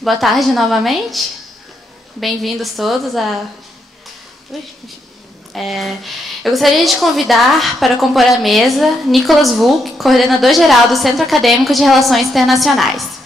Boa tarde novamente. Bem-vindos todos a. É, eu gostaria de convidar para compor a mesa Nicolas Vulk, coordenador geral do Centro Acadêmico de Relações Internacionais.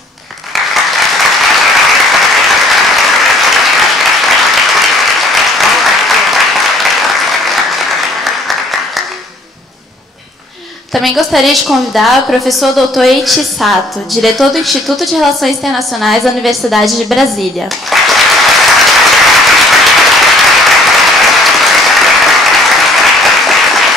Também gostaria de convidar o professor Dr. Eiichi Sato, diretor do Instituto de Relações Internacionais da Universidade de Brasília.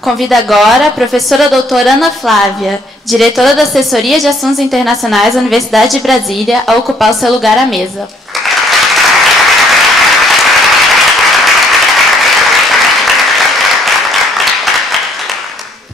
Convido agora a professora doutora Ana Flávia, diretora da Assessoria de Assuntos Internacionais da Universidade de Brasília, a ocupar o seu lugar à mesa.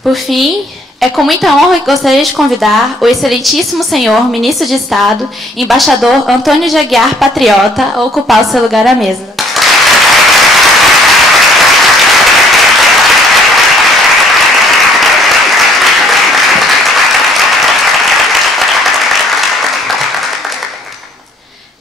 Por fim, é com muita honra que gostaria de convidar o excelentíssimo senhor ministro de Estado, embaixador Antônio de Aguiar Patriota, a ocupar o seu lugar à mesa.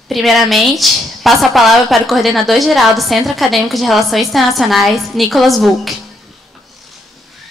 Primeiramente, passo a palavra para o coordenador-geral do Centro Acadêmico de Relações Internacionais, Nicolas Vulk.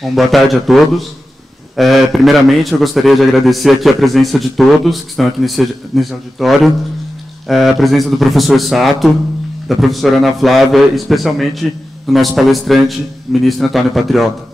Bom, boa tarde a todos. É, primeiramente, eu gostaria de agradecer aqui a presença de todos que estão aqui nesse, nesse auditório, é, a presença do professor Sato, da professora Ana Flávia especialmente do nosso palestrante, ministro Antônio Patriota.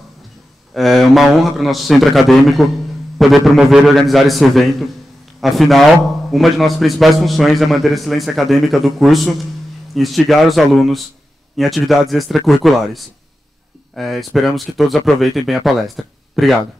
É uma honra para o nosso centro acadêmico poder promover e organizar esse evento. Afinal, uma de nossas principais funções é manter a excelência acadêmica do curso e instigar os alunos em atividades extracurriculares. É, esperamos que todos aproveitem bem a palestra. Obrigado.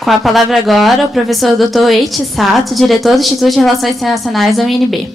Com a palavra agora, o professor Dr. Eiichi Sato, diretor do Instituto de Relações Internacionais da UNB.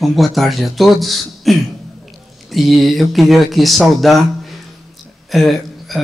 Bom, boa tarde a todos. E eu queria aqui saudar é, é,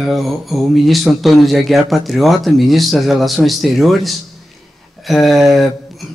o, o, ministro Antônio de Aguiar Patriota, ministro das Relações Exteriores, é,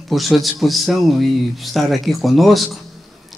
por sua disposição em estar aqui conosco.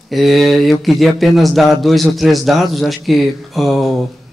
É, eu queria apenas dar dois ou três dados, acho que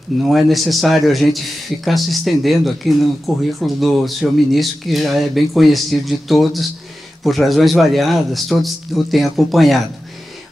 não é necessário a gente ficar se estendendo aqui no currículo do senhor ministro, que já é bem conhecido de todos, por razões variadas, todos o têm acompanhado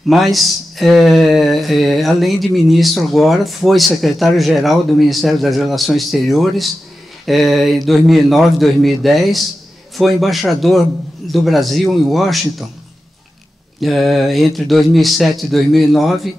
mas, é, é, além de ministro agora, foi secretário-geral do Ministério das Relações Exteriores é, em 2009, 2010, foi embaixador do Brasil em Washington é, entre 2007 e 2009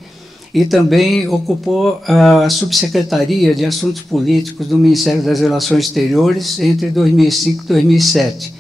e também ocupou a subsecretaria de Assuntos Políticos do Ministério das Relações Exteriores entre 2005 e 2007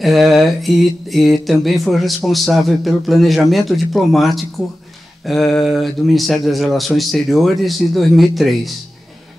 é, e, e, também foi responsável pelo planejamento diplomático é, do Ministério das Relações Exteriores em 2003.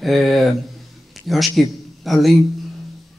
É, eu acho que, além,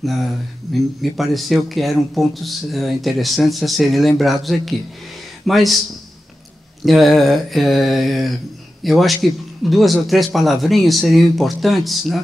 na, me, me, pareceu que eram pontos é, interessantes a serem lembrados aqui. Mas é, é, eu acho que duas ou três palavrinhas seriam importantes né,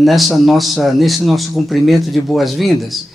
nessa nossa, nesse nosso cumprimento de boas-vindas.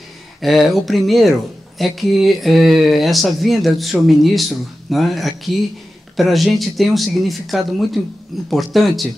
É, o primeiro é que é, essa vinda do senhor ministro né, aqui, para a gente, tem um significado muito importante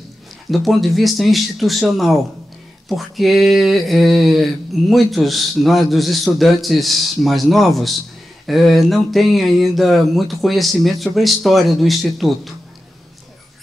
do ponto de vista institucional, porque é, muitos é, dos estudantes mais novos é, não têm ainda muito conhecimento sobre a história do Instituto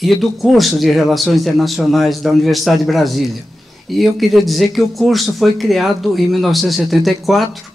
e do curso de Relações Internacionais da Universidade de Brasília. E eu queria dizer que o curso foi criado em 1974,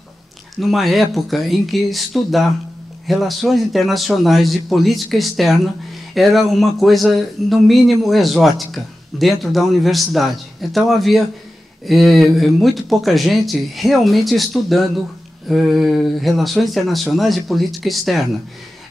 numa época em que estudar relações internacionais e política externa era uma coisa, no mínimo, exótica dentro da universidade. Então havia eh, muito pouca gente realmente estudando eh, relações internacionais e política externa.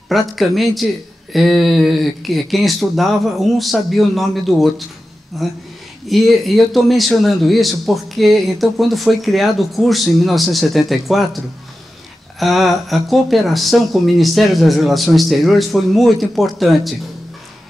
Praticamente, eh, quem estudava, um sabia o nome do outro. Né? E, e eu estou mencionando isso porque, então, quando foi criado o curso em 1974, a, a cooperação com o Ministério das Relações Exteriores foi muito importante.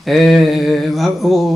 É,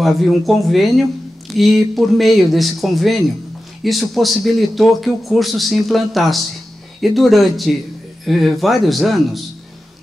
havia um convênio e, por meio desse convênio, isso possibilitou que o curso se implantasse. E durante eh, vários anos,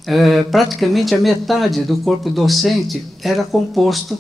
eh, praticamente a metade do corpo docente era composto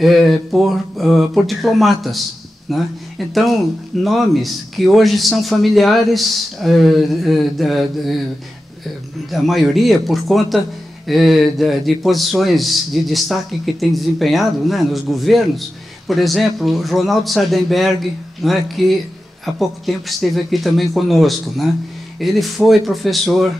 eh, por, uh, por diplomatas. Né? Então, nomes que hoje são familiares eh, da, da, maioria por conta de, de, posições de destaque que tem desempenhado né, nos governos. Por exemplo, Ronaldo Sardenberg, né, que há pouco tempo esteve aqui também conosco. Né? Ele foi professor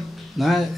né,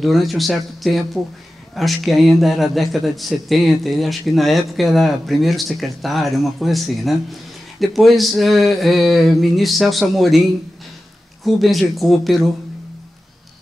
durante um certo tempo acho que ainda era década de 70, ele acho que na época era primeiro secretário, uma coisa assim, né? Depois, é, é, ministro Celso Amorim, Rubens Recupero,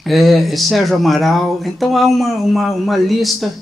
é, Sérgio Amaral. Então, há uma, uma, uma lista,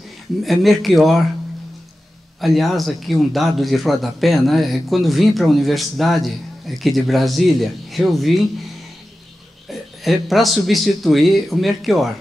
é, Merchior. Aliás, aqui um dado de rodapé, né? quando vim para a universidade aqui de Brasília, eu vim para substituir o Merchior.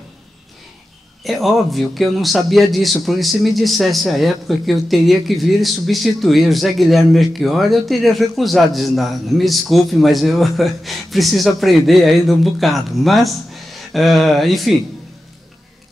É óbvio que eu não sabia disso, porque se me dissesse à época que eu teria que vir e substituir José Guilherme Merchior, eu teria recusado. Dizendo, não, me desculpe, mas eu preciso aprender ainda um bocado. Mas, uh, enfim,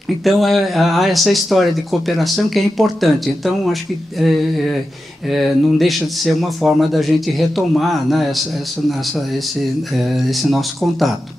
então é, há essa história de cooperação que é importante. Então, acho que é, é, não deixa de ser uma forma da gente retomar né, essa, essa, esse, esse nosso contato.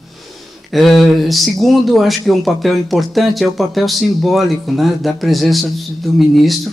É, segundo, acho que um papel importante é o papel simbólico né, da presença do ministro.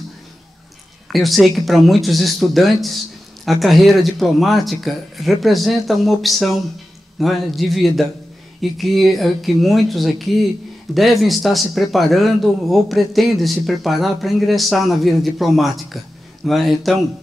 Eu sei que para muitos estudantes a carreira diplomática representa uma opção é, de vida e que, é, que muitos aqui devem estar se preparando ou pretendem se preparar para ingressar na vida diplomática. É? Então,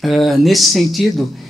é, nesse sentido, eh,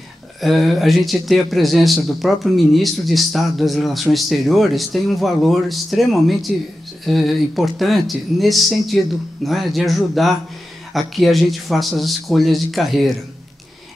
a gente ter a presença do próprio ministro de Estado das Relações Exteriores tem um valor extremamente eh, importante nesse sentido, não é? de ajudar a que a gente faça as escolhas de carreira.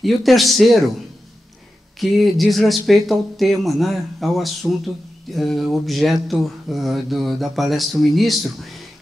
E o terceiro, que diz respeito ao tema, né? ao assunto, eh, objeto do, da palestra do ministro,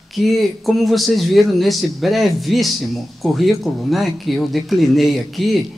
que, como vocês viram nesse brevíssimo currículo né, que eu declinei aqui,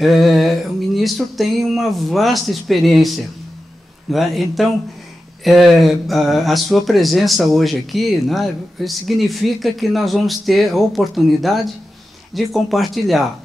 é, o ministro tem uma vasta experiência. É? Então, é, a, a, sua presença hoje aqui é? significa que nós vamos ter a oportunidade de compartilhar.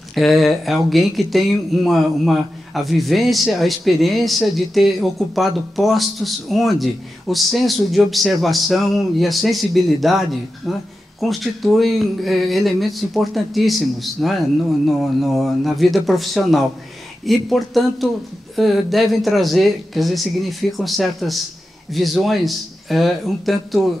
É, alguém que tem uma, uma, a vivência, a experiência de ter ocupado postos onde o senso de observação e a sensibilidade é? Constituem eh, elementos importantíssimos né, no, no, no, na vida profissional. E, portanto, eh, devem trazer, quer dizer, significam certas visões eh, um tanto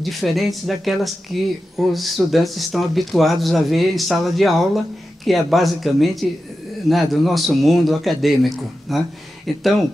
diferentes daquelas que os estudantes estão habituados a ver em sala de aula, que é basicamente né, do nosso mundo acadêmico. Né? Então,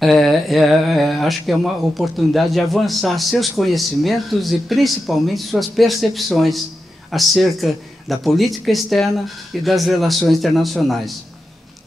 é, é, é, acho que é uma oportunidade de avançar seus conhecimentos e principalmente suas percepções acerca da política externa e das relações internacionais.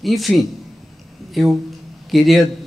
Enfim, eu queria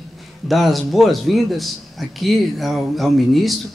dar as boas-vindas aqui ao, ao ministro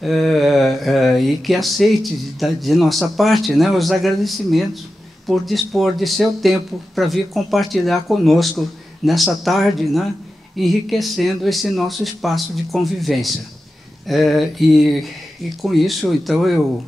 é, é, e que aceite de, de nossa parte né, os agradecimentos por dispor de seu tempo para vir compartilhar conosco nessa tarde, né? Enriquecendo esse nosso espaço de convivência. É, e, e, com isso, então, eu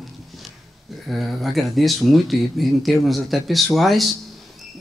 é, agradeço muito, em termos até pessoais,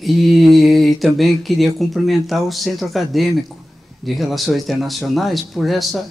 e, e, também queria cumprimentar o Centro Acadêmico de Relações Internacionais por essa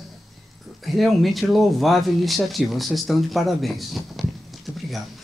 realmente louvável iniciativa. Vocês estão de parabéns. Muito obrigado.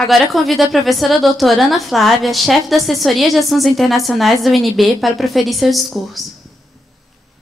Agora convido a professora doutora Ana Flávia, chefe da Assessoria de Assuntos Internacionais do UNB, para proferir seu discurso.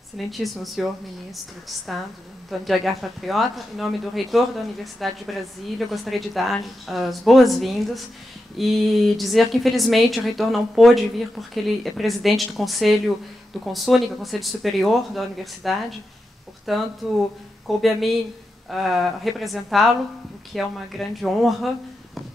Excelentíssimo senhor ministro de Estado, Antônio de Agar Patriota, em nome do reitor da Universidade de Brasília, eu gostaria de dar as boas-vindas e dizer que, infelizmente, o reitor não pôde vir porque ele é presidente do Conselho do Consúnica, Conselho Superior da Universidade. Portanto, coube a mim uh, representá-lo, o que é uma grande honra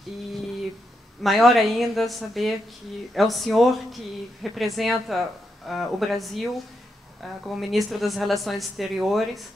e maior ainda saber que é o senhor que representa uh, o Brasil uh, como ministro das Relações Exteriores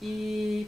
e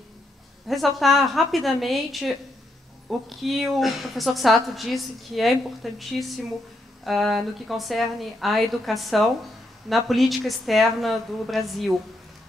ressaltar rapidamente o que o professor Sato disse, que é importantíssimo uh, no que concerne à educação na política externa do Brasil.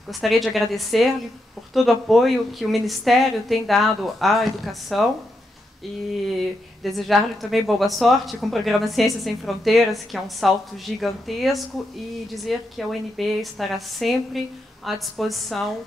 Gostaria de agradecer-lhe por todo o apoio que o Ministério tem dado à educação e desejar-lhe também boa sorte com o programa Ciências Sem Fronteiras, que é um salto gigantesco, e dizer que a UNB estará sempre à disposição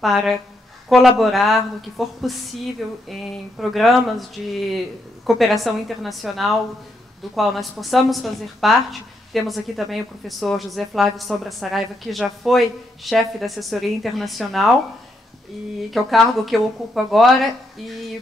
para colaborar no que for possível em programas de cooperação internacional do qual nós possamos fazer parte. Temos aqui também o professor José Flávio Sombra Saraiva, que já foi chefe da assessoria internacional, e que é o cargo que eu ocupo agora, e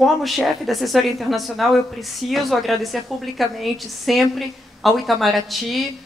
como chefe da assessoria internacional, eu preciso agradecer publicamente sempre ao Itamaraty,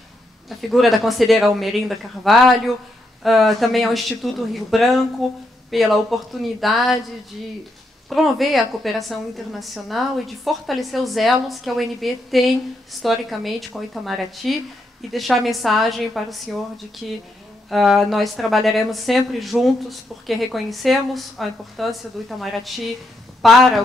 a figura da conselheira Almerinda Carvalho, uh, também ao Instituto Rio Branco, pela oportunidade de promover a cooperação internacional e de fortalecer os elos que a UNB tem historicamente com o Itamaraty e deixar a mensagem para o senhor de que uh, nós trabalharemos sempre juntos porque reconhecemos a importância do Itamaraty para o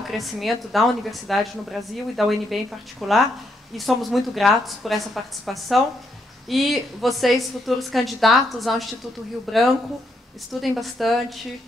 crescimento da universidade no Brasil e da UNB em particular, e somos muito gratos por essa participação. E vocês, futuros candidatos ao Instituto Rio Branco, estudem bastante,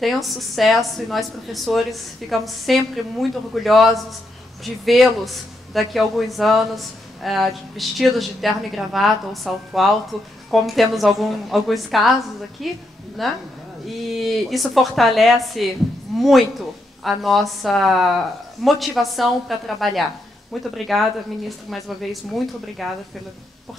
tenham sucesso, e nós, professores, ficamos sempre muito orgulhosos de vê-los daqui a alguns anos, é, vestidos de terno e gravata ou salto alto, como temos algum, alguns casos aqui, né? E isso fortalece muito a nossa motivação para trabalhar. Muito obrigada, ministro, mais uma vez, muito obrigada pela, por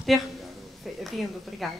ter vindo. Obrigada.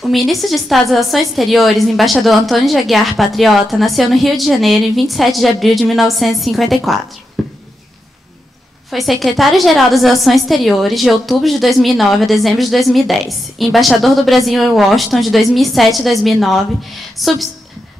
O ministro de Estado das Ações Exteriores, embaixador Antônio de Aguiar Patriota, nasceu no Rio de Janeiro em 27 de abril de 1954. Foi secretário-geral das Relações Exteriores de outubro de 2009 a dezembro de 2010, embaixador do Brasil em Washington de 2007 a 2009, sub,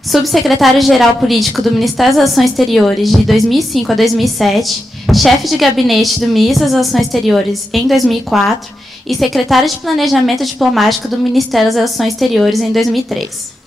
subsecretário-geral político do Ministério das Relações Exteriores de 2005 a 2007, chefe de gabinete do Ministro das Relações Exteriores em 2004 e secretário de Planejamento Diplomático do Ministério das Relações Exteriores em 2003.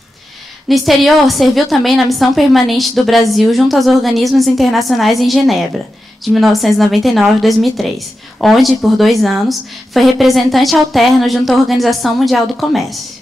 No exterior, serviu também na missão permanente do Brasil junto aos organismos internacionais em Genebra, de 1999 a 2003, onde, por dois anos, foi representante alterno junto à Organização Mundial do Comércio.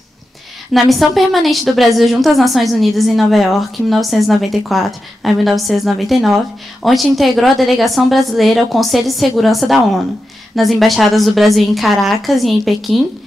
Na missão permanente do Brasil junto às Nações Unidas em Nova York, em 1994 a 1999, onde integrou a delegação brasileira ao Conselho de Segurança da ONU, nas embaixadas do Brasil em Caracas e em Pequim,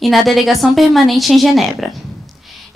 e na delegação permanente em Genebra.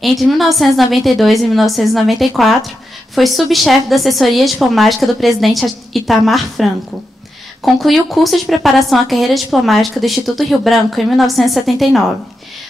Entre 1992 e 1994, foi subchefe da assessoria diplomática do presidente Itamar Franco. Concluiu o curso de preparação à carreira diplomática do Instituto Rio Branco em 1979.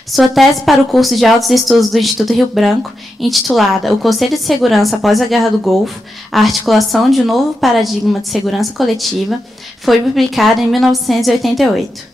Sua tese para o curso de altos estudos do Instituto Rio Branco, intitulada O Conselho de Segurança após a Guerra do Golfo, a articulação de um novo paradigma de segurança coletiva, foi publicada em 1988.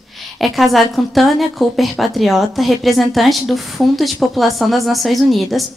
É casado com Tânia Cooper Patriota, representante do Fundo de População das Nações Unidas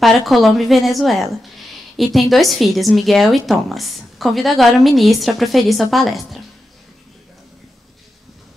para Colômbia e Venezuela, e tem dois filhos, Miguel e Thomas. Convido agora o ministro a proferir sua palestra.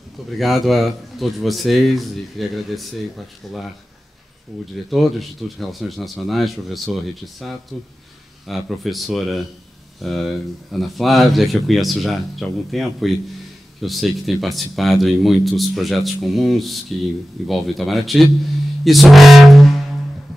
Muito obrigado a todos vocês e queria agradecer em particular o diretor do Instituto de Relações Nacionais, professor Riti Sato, a professora uh, Ana Flávia, que eu conheço já de algum tempo e que eu sei que tem participado em muitos projetos comuns que envolvem Itamaraty, e sobre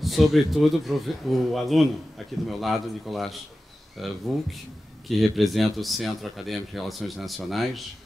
sobretudo o aluno aqui do meu lado, Nicolás uh, Vunk, que representa o Centro Acadêmico de Relações Internacionais,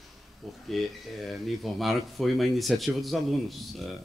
porque é, me informaram que foi uma iniciativa dos alunos uh,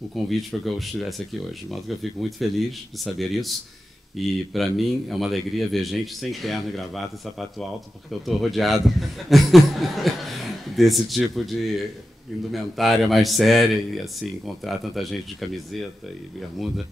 o convite para que eu estivesse aqui hoje. De modo que eu fico muito feliz de saber isso. E, para mim, é uma alegria ver gente sem terno gravata e sapato alto, porque eu estou rodeado desse tipo de indumentária mais séria e, assim, encontrar tanta gente de camiseta e bermuda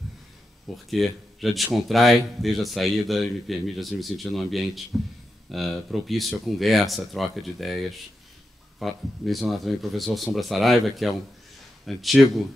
porque já descontrai desde a saída e me permite assim, me sentir num ambiente uh, propício à conversa, à troca de ideias. Mencionar também o professor Sombra Saraiva, que é um antigo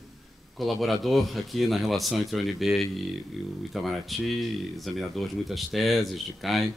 colaborador aqui na relação entre a UNB e, e o Itamaraty, examinador de muitas teses de CAI,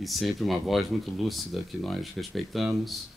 e sempre uma voz muito lúcida que nós respeitamos.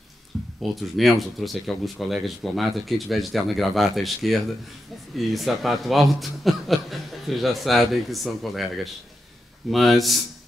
outros membros, eu trouxe aqui alguns colegas diplomatas, quem tiver de terno e gravata à esquerda e sapato alto, vocês já sabem que são colegas. Mas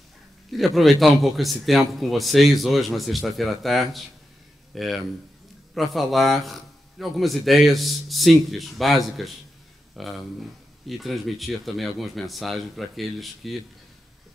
queria aproveitar um pouco esse tempo com vocês, hoje, uma sexta-feira à tarde, é, para falar de algumas ideias simples, básicas, um, e transmitir também algumas mensagens para aqueles que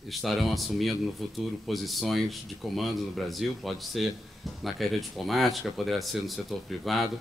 estarão assumindo no futuro posições de comando no Brasil, pode ser na carreira diplomática, poderá ser no setor privado,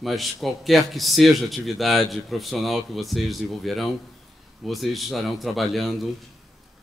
mas qualquer que seja a atividade profissional que vocês desenvolverão, vocês estarão trabalhando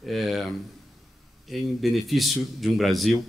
é, em benefício de um Brasil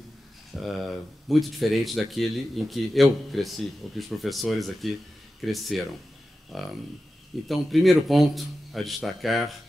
uh, muito diferente daquele em que eu cresci, ou que os professores aqui cresceram. Então, primeiro ponto a destacar,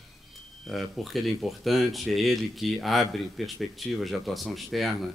uh, porque ele é importante, é ele que abre perspectivas de atuação externa,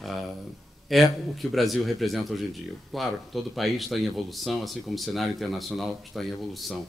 uh, é o que o Brasil representa hoje em dia. Claro, todo o país está em evolução, assim como o cenário internacional está em evolução.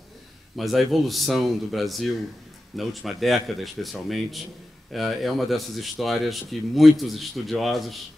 Mas a evolução do Brasil, na última década especialmente, é uma dessas histórias que muitos estudiosos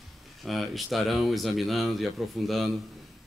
uh, estarão examinando e aprofundando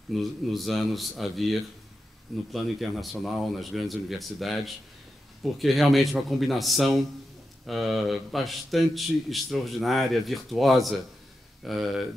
no, nos anos a vir no plano internacional, nas grandes universidades, porque realmente uma combinação uh, bastante extraordinária, virtuosa,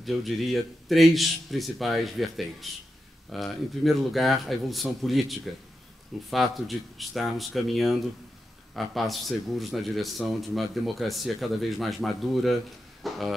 de, eu diria, três principais vertentes. Em primeiro lugar, a evolução política, o fato de estarmos caminhando a passos seguros na direção de uma democracia cada vez mais madura,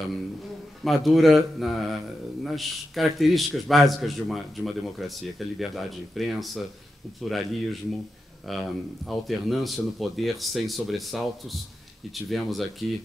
um, madura na, nas características básicas de uma, de uma democracia, que é a liberdade de imprensa, o pluralismo, um, a alternância no poder sem sobressaltos, e tivemos aqui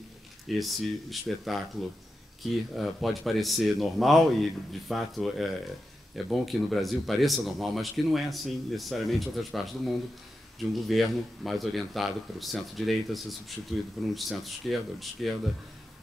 esse espetáculo que uh, pode parecer normal, e de fato é, é bom que no Brasil pareça normal, mas que não é assim necessariamente em outras partes do mundo, de um governo mais orientado para o centro-direita ser substituído por um de centro-esquerda ou de esquerda,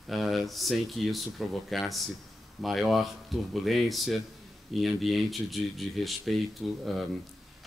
uh, sem que isso provocasse maior turbulência em ambiente de, de respeito, um,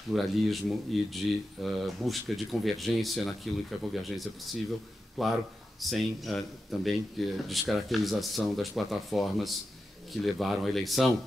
pluralismo e de uh, busca de convergência naquilo em que a convergência é possível, claro, sem uh, também descaracterização das plataformas que levaram à eleição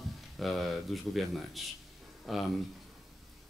dos governantes. Um,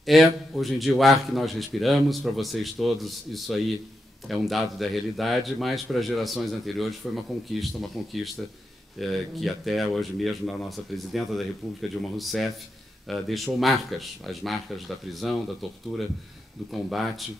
é, hoje em dia, o ar que nós respiramos, para vocês todos, isso aí é um dado da realidade, mas para gerações anteriores foi uma conquista, uma conquista é, que até hoje mesmo na nossa presidenta da República, Dilma Rousseff, é, deixou marcas, as marcas da prisão, da tortura, do combate,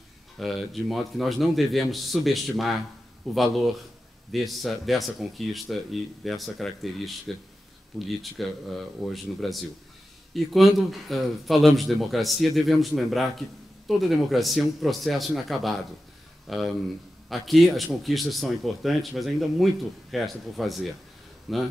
de modo que nós não devemos subestimar o valor dessa, dessa conquista e dessa característica política hoje no Brasil. E quando falamos de democracia, devemos lembrar que toda democracia é um processo inacabado um, aqui as conquistas são importantes, mas ainda muito resta por fazer. Né?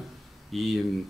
E,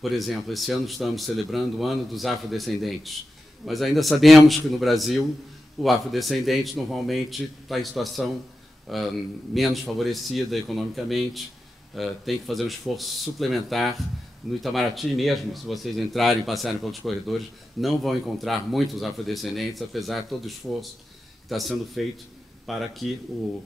por exemplo, esse ano estamos celebrando o ano dos afrodescendentes, mas ainda sabemos que no Brasil o afrodescendente normalmente está em situação um, menos favorecida economicamente, uh, tem que fazer um esforço suplementar. No Itamaraty mesmo, se vocês entrarem e passarem pelos corredores, não vão encontrar muitos afrodescendentes, apesar de todo o esforço que está sendo feito para que o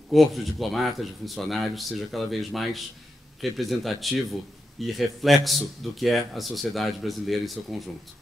corpo de diplomatas, de funcionários, seja cada vez mais representativo e reflexo do que é a sociedade brasileira em seu conjunto.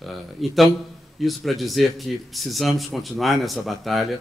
Uh, então, isso para dizer que precisamos continuar nessa batalha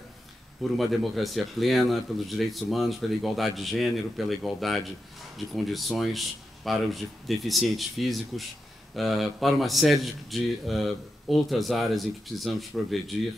por uma democracia plena, pelos direitos humanos, pela igualdade de gênero, pela igualdade de condições para os deficientes físicos, uh, para uma série de, de uh, outras áreas em que precisamos progredir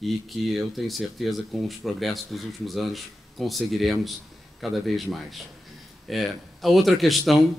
e que eu tenho certeza com os progressos dos últimos anos conseguiremos cada vez mais. É, a outra questão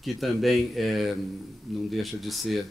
que também é, não deixa de ser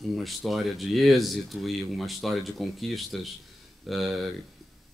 uma história de êxito e uma história de conquistas é,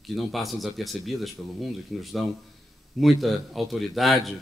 que não passam desapercebidas pelo mundo e que nos dão muita autoridade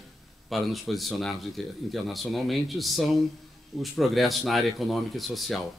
para nos posicionarmos inter, internacionalmente são os progressos na área econômica e social.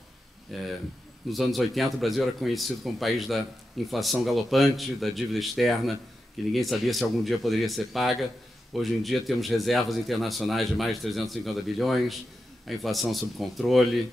É, nos anos 80, o Brasil era conhecido como país da inflação galopante, da dívida externa, que ninguém sabia se algum dia poderia ser paga. Hoje em dia temos reservas internacionais de mais de 350 bilhões, a inflação sob controle,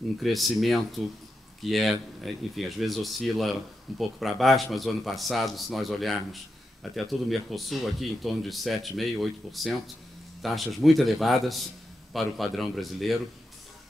um crescimento que é, enfim, às vezes oscila um pouco para baixo, mas o ano passado, se nós olharmos até todo o Mercosul, aqui em torno de 7,5%, 8%, taxas muito elevadas, para o padrão brasileiro,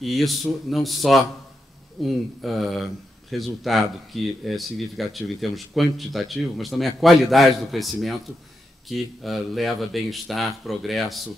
e isso não só um uh, resultado que é significativo em termos quantitativos, mas também a qualidade do crescimento que uh, leva bem-estar, progresso,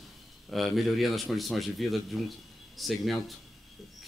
uh, melhoria nas condições de vida de um segmento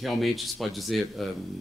realmente se pode dizer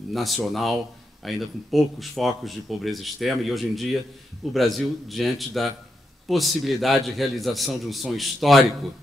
nacional, ainda com poucos focos de pobreza extrema, e hoje em dia o Brasil, diante da possibilidade de realização de um sonho histórico,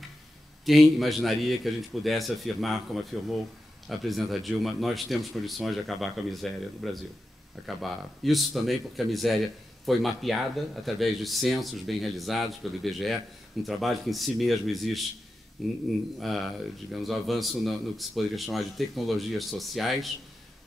quem imaginaria que a gente pudesse afirmar, como afirmou a presidenta Dilma, nós temos condições de acabar com a miséria no Brasil. Acabar. Isso também porque a miséria foi mapeada através de censos bem realizados pelo IBGE, um trabalho que em si mesmo existe um, um uh, digamos, um avanço no, no, que se poderia chamar de tecnologias sociais,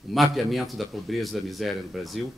o mapeamento da pobreza e da miséria no Brasil,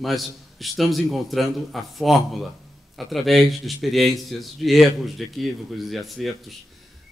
mas estamos encontrando a fórmula através de experiências, de erros, de equívocos e acertos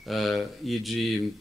uh, e de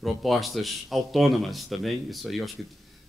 propostas autônomas também, isso aí eu acho que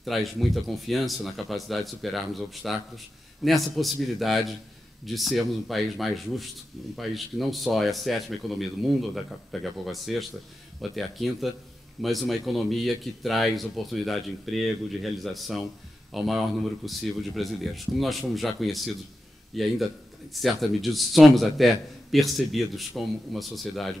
traz muita confiança na capacidade de superarmos obstáculos, nessa possibilidade de sermos um país mais justo, um país que não só é a sétima economia do mundo, daqui a pouco a sexta ou até a quinta, mas uma economia que traz oportunidade de emprego, de realização ao maior número possível de brasileiros. Como nós fomos já conhecidos e ainda, em certa medida, somos até percebidos como uma sociedade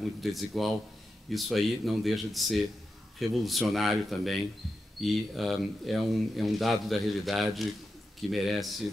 muito desigual, isso aí não deixa de ser revolucionário também e um, é, um, é um dado da realidade que merece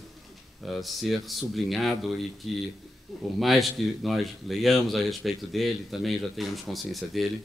uh, ser sublinhado e que, por mais que nós leiamos a respeito dele, também já tenhamos consciência dele,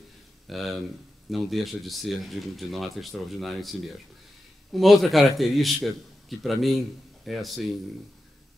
uh, não deixa de ser digno de nota extraordinário em si mesmo. Uma outra característica que, para mim, é assim,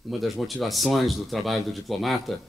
uma das motivações do trabalho do diplomata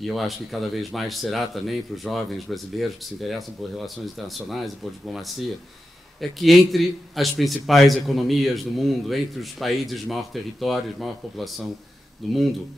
e eu acho que cada vez mais será também para os jovens brasileiros que se interessam por relações internacionais e por diplomacia, é que entre as principais economias do mundo, entre os países de maior território, de maior população do mundo,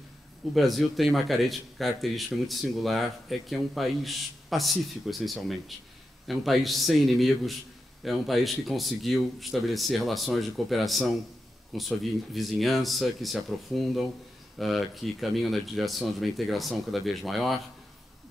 o Brasil tem uma característica muito singular, é que é um país pacífico, essencialmente. É um país sem inimigos, é um país que conseguiu estabelecer relações de cooperação com sua vizinhança, que se aprofundam, uh, que caminham na direção de uma integração cada vez maior,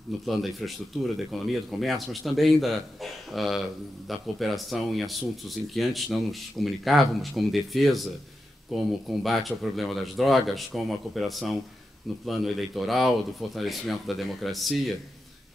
no plano da infraestrutura, da economia, do comércio, mas também da, uh, da cooperação em assuntos em que antes não nos comunicávamos, como defesa, como combate ao problema das drogas, como a cooperação no plano eleitoral, do fortalecimento da democracia.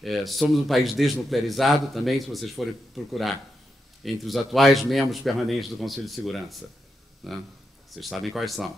É, somos um país desnuclearizado também, se vocês forem procurar, entre os atuais membros permanentes do Conselho de Segurança. Né? Vocês sabem quais são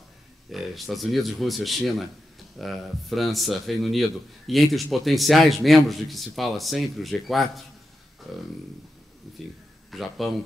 é, Estados Unidos, Rússia, China, uh, França, Reino Unido, e entre os potenciais membros de que se fala sempre, o G4, um, enfim, Japão,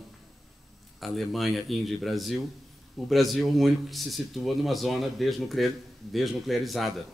Alemanha, Índia e Brasil, o Brasil é o único que se situa numa zona desnuclear, desnuclearizada.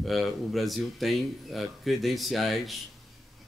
Uh, o Brasil tem uh, credenciais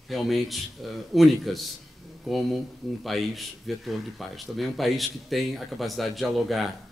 realmente únicas como um país vetor de paz. Também é um país que tem a capacidade de dialogar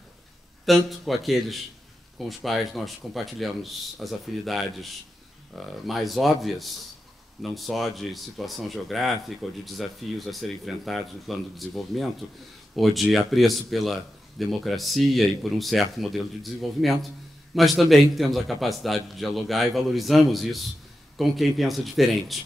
tanto com aqueles com os quais nós compartilhamos as afinidades uh, mais óbvias, não só de situação geográfica ou de desafios a serem enfrentados no plano do desenvolvimento, ou de apreço pela democracia e por um certo modelo de desenvolvimento, mas também temos a capacidade de dialogar e valorizamos isso com quem pensa diferente.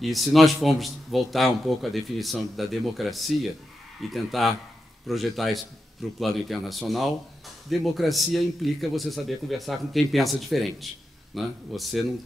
E se nós formos voltar um pouco à definição da democracia e tentar projetar isso para o plano internacional, democracia implica você saber conversar com quem pensa diferente. Né? Você não,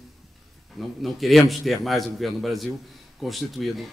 não, não queremos ter mais um governo no Brasil constituído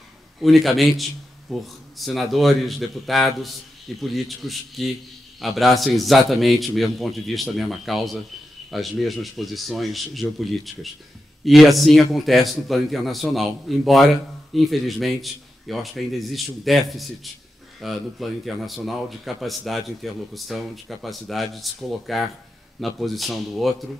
unicamente por senadores, deputados e políticos que abracem exatamente o mesmo ponto de vista, a mesma causa, as mesmas posições geopolíticas. E assim acontece no plano internacional, embora, infelizmente, eu acho que ainda existe um déficit uh, no plano internacional de capacidade de interlocução, de capacidade de se colocar na posição do outro,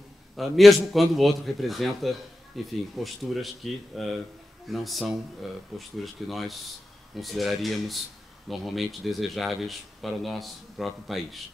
uh, mesmo quando o outro representa, enfim, posturas que uh, não são posturas que nós consideraríamos normalmente desejáveis para o nosso próprio país.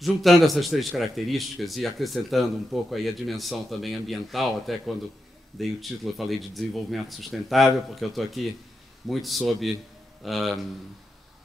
Juntando essas três características e acrescentando um pouco aí a dimensão também ambiental, até quando dei o título eu falei de desenvolvimento sustentável, porque eu estou aqui muito sob um,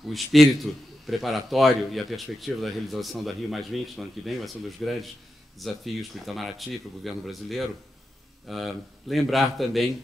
o espírito preparatório e a perspectiva da realização da Rio Mais 20 no ano que vem, vai ser um dos grandes desafios para o Itamaraty, para o governo brasileiro. Uh, lembrar também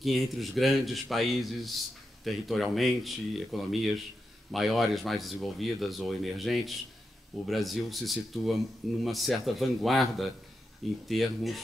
que entre os grandes países territorialmente, economias maiores, mais desenvolvidas ou emergentes, o Brasil se situa numa certa vanguarda em termos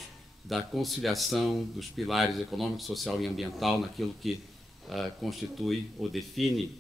da conciliação dos pilares econômico, social e ambiental naquilo que uh, constitui ou define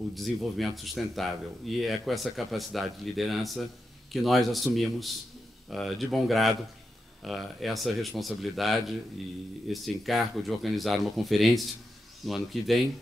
o desenvolvimento sustentável. E é com essa capacidade de liderança que nós assumimos uh, de bom grado uh, essa responsabilidade e esse encargo de organizar uma conferência no ano que vem,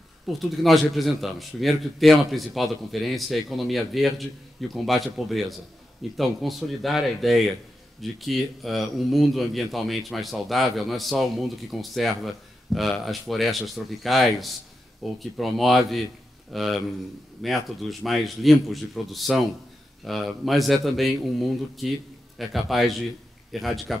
por tudo que nós representamos. Primeiro, que o tema principal da conferência é a economia verde e o combate à pobreza. Então, consolidar a ideia de que uh, um mundo ambientalmente mais saudável não é só o um mundo que conserva uh, as florestas tropicais ou que promove um, métodos mais limpos de produção, uh, mas é também um mundo que é capaz de erradicar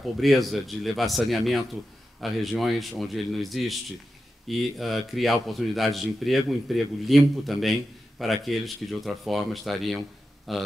pobreza, de levar saneamento a regiões onde ele não existe e criar oportunidades de emprego, um emprego limpo também para aqueles que de outra forma estariam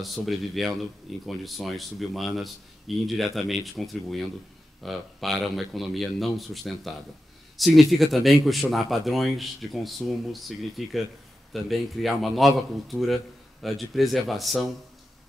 sobrevivendo em condições subhumanas e indiretamente contribuindo uh, para uma economia não sustentável. Significa também questionar padrões de consumo, significa também criar uma nova cultura uh, de preservação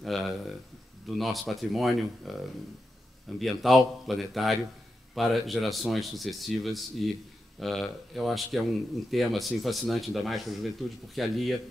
uh, do nosso patrimônio ambiental, planetário, para gerações sucessivas. E eu acho que é um, um tema assim fascinante ainda mais para a juventude porque alia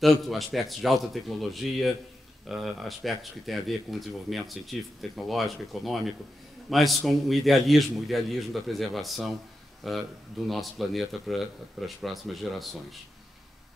tanto aspectos de alta tecnologia, uh, aspectos que têm a ver com o desenvolvimento científico, tecnológico, econômico, mas com o idealismo, o idealismo da preservação uh, do nosso planeta para, as próximas gerações.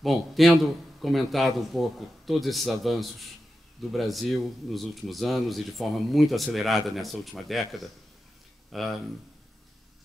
Bom, tendo comentado um pouco todos esses avanços do Brasil nos últimos anos e de forma muito acelerada nessa última década, uh,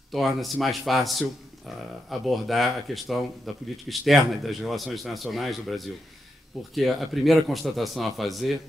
torna-se mais fácil uh, abordar a questão da política externa e das relações internacionais do Brasil porque a primeira constatação a fazer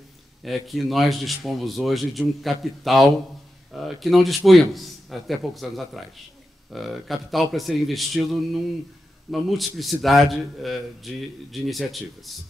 é que nós dispomos hoje de um capital uh, que não dispunhamos até poucos anos atrás. Uh, capital para ser investido num, numa multiplicidade uh, de, de, iniciativas.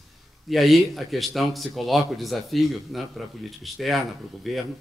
E aí a questão que se coloca, o desafio né, para a política externa, para o governo,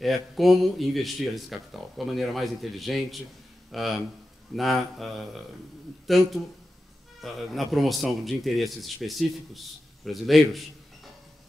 é como investir esse capital, qual a maneira mais inteligente, na, tanto na promoção de interesses específicos, brasileiros,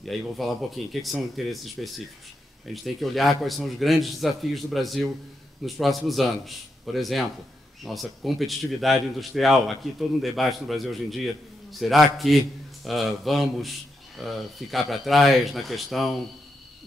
e aí vou falar um pouquinho, o que, que são interesses específicos? A gente tem que olhar quais são os grandes desafios do Brasil nos próximos anos. Por exemplo, nossa competitividade industrial. Aqui todo um debate no Brasil hoje em dia. Será que uh, vamos uh, ficar para trás na questão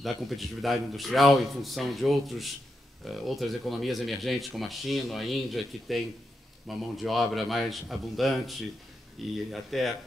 da competitividade industrial em função de outros, uh, outras economias emergentes, como a China, a Índia, que tem uma mão de obra mais abundante e até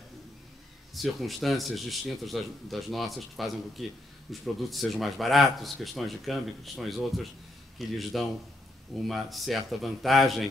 circunstâncias distintas das, das, nossas que fazem com que os produtos sejam mais baratos, questões de câmbio, questões outras que lhes dão uma certa vantagem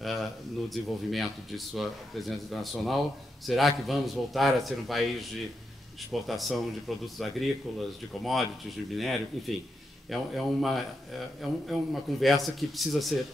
uh, no desenvolvimento de sua presença internacional. Será que vamos voltar a ser um país de exportação de produtos agrícolas, de commodities, de minério, enfim? É, é uma, é, é, é, uma conversa que precisa ser,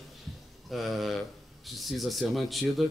uh, precisa ser mantida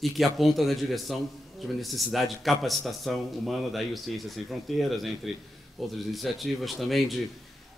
e que aponta na direção de uma necessidade de capacitação humana, daí o Ciências Sem Fronteiras, entre outras iniciativas, também de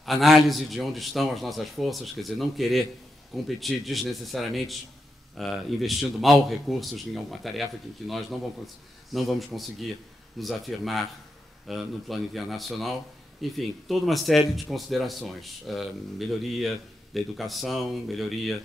análise de onde estão as nossas forças, quer dizer, não querer competir desnecessariamente uh, investindo mal recursos em alguma tarefa em que nós não vamos, não vamos conseguir nos afirmar uh, no plano internacional. Enfim, toda uma série de considerações. Uh, melhoria da educação, melhoria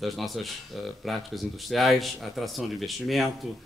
das nossas práticas industriais, atração de investimento,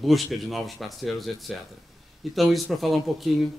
busca de novos parceiros, etc. Então, isso para falar um pouquinho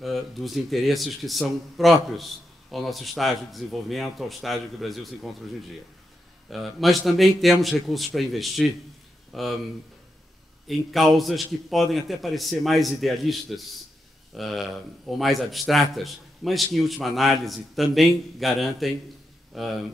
uh, dos interesses que são próprios ao nosso estágio de desenvolvimento, ao estágio que o Brasil se encontra hoje em dia. Uh, mas também temos recursos para investir um, em causas que podem até parecer mais idealistas ou mais abstratas, mas que, em última análise, também garantem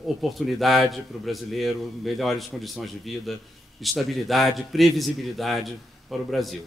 oportunidade para o brasileiro, melhores condições de vida, estabilidade, previsibilidade para o Brasil.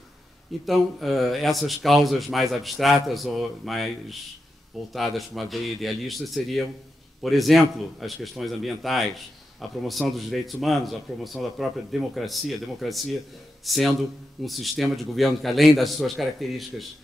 Então, uh, essas causas mais abstratas ou mais voltadas para uma veia idealista seriam, por exemplo, as questões ambientais, a promoção dos direitos humanos, a promoção da própria democracia, a democracia sendo um sistema de governo que, além das suas características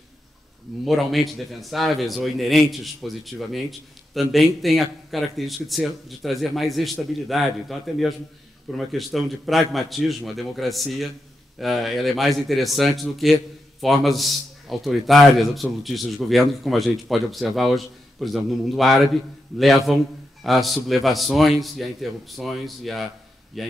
moralmente defensáveis ou inerentes positivamente, também tem a característica de, ser, de trazer mais estabilidade. Então, até mesmo por uma questão de pragmatismo, a democracia eh, ela é mais interessante do que formas autoritárias, absolutistas de governo, que, como a gente pode observar hoje, por exemplo, no mundo árabe, levam a sublevações e a interrupções e a, e a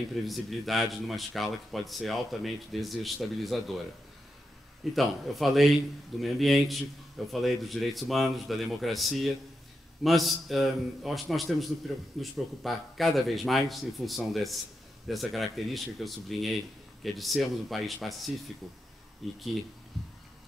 imprevisibilidade numa escala que pode ser altamente desestabilizadora. Então, eu falei do meio ambiente, eu falei dos direitos humanos, da democracia, mas um, acho que nós temos que nos preocupar cada vez mais, em função desse, dessa característica que eu sublinhei, que é de sermos um país pacífico e que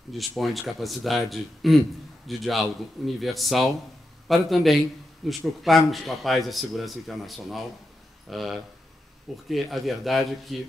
dispõe de capacidade de diálogo universal, para também nos preocuparmos com a paz e a segurança internacional, uh, porque a verdade é que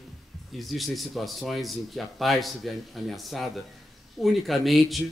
existem situações em que a paz se vê ameaçada unicamente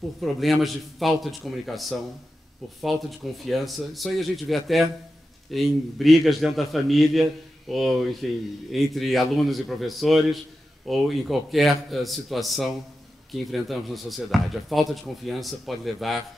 por problemas de falta de comunicação, por falta de confiança. Isso aí a gente vê até em brigas dentro da família, ou, enfim, entre alunos e professores, ou em qualquer uh, situação que enfrentamos na sociedade. A falta de confiança pode levar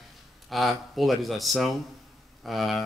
à polarização,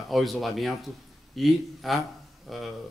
ao isolamento e a, a,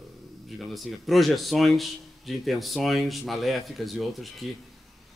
digamos assim, projeções de intenções maléficas e outras que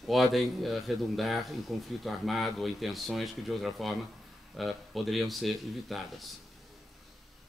podem uh, redundar em conflito armado ou intenções que, de outra forma, uh, poderiam ser evitadas.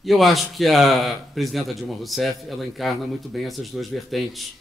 E eu acho que a presidenta Dilma Rousseff ela encarna muito bem essas duas vertentes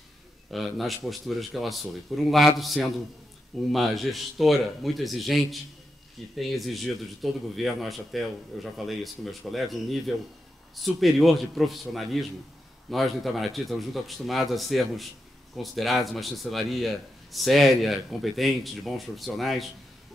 uh, nas posturas que ela assume. Por um lado, sendo uma gestora muito exigente, que tem exigido de todo o governo, acho até, eu já falei isso com meus colegas, um nível superior de profissionalismo. Nós, no Itamaraty, estamos muito acostumados a sermos considerados uma chancelaria séria, competente, de bons profissionais,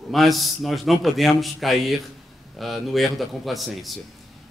mas nós não podemos cair uh, no erro da complacência.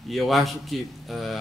E eu acho que uh,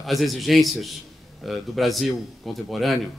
as exigências uh, do Brasil contemporâneo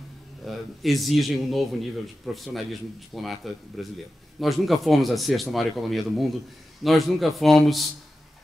exigem um novo nível de profissionalismo diplomata brasileiro. Nós nunca fomos a sexta maior economia do mundo, nós nunca fomos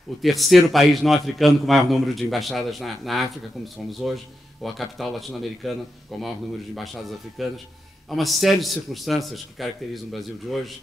o terceiro país não africano com o maior número de embaixadas na, na África, como somos hoje, ou a capital latino-americana com o maior número de embaixadas africanas. Há uma série de circunstâncias que caracterizam o Brasil de hoje,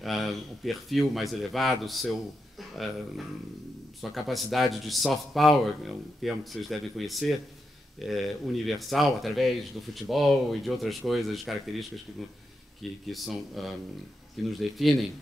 uh, o perfil mais elevado, seu, uh, sua capacidade de soft power, é um termo que vocês devem conhecer, é, universal, através do futebol e de outras coisas, características que, que, que são, um, que nos definem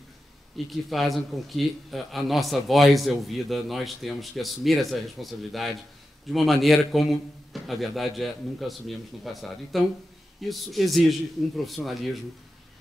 e que fazem com que a nossa voz é ouvida, nós temos que assumir essa responsabilidade de uma maneira como, a verdade é, nunca assumimos no passado. Então, isso exige um profissionalismo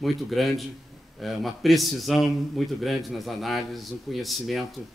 muito grande, é, uma precisão muito grande nas análises, um conhecimento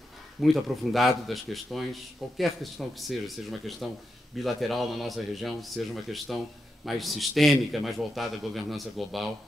muito aprofundado das questões, qualquer questão que seja, seja uma questão bilateral na nossa região, seja uma questão mais sistêmica, mais voltada à governança global.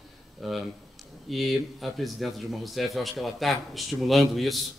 E a presidenta Dilma Rousseff, eu acho que ela está estimulando isso,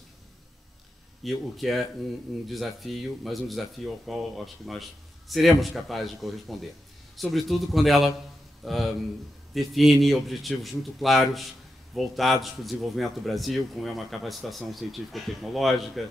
e o que é um, um, desafio, mas um desafio ao qual acho que nós seremos capazes de corresponder. Sobretudo quando ela um, define objetivos muito claros, voltados para o desenvolvimento do Brasil, como é uma capacitação científica e tecnológica,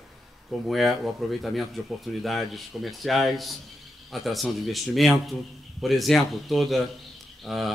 como é o aproveitamento de oportunidades comerciais, atração de investimento. Por exemplo, toda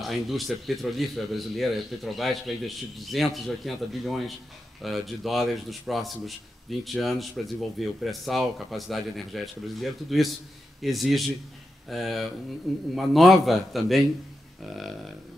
a indústria petrolífera brasileira, a Petrobras, vai investir 280 bilhões uh, de dólares nos próximos 20 anos para desenvolver o pré-sal, capacidade energética brasileira. Tudo isso exige um, uma nova também, uh,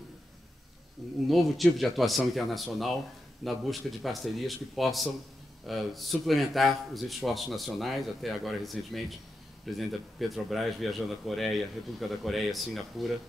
um novo tipo de atuação internacional na busca de parcerias que possam suplementar os esforços nacionais. Até agora, recentemente, o presidente da Petrobras viajando à Coreia, República da Coreia, Singapura,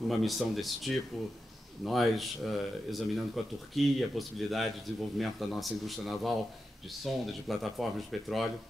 numa missão desse tipo, nós uh, examinando com a Turquia a possibilidade de desenvolvimento da nossa indústria naval, de sondas, de plataformas de petróleo.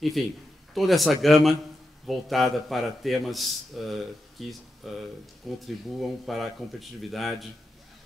Enfim, toda essa gama voltada para temas uh, que uh, contribuam para a competitividade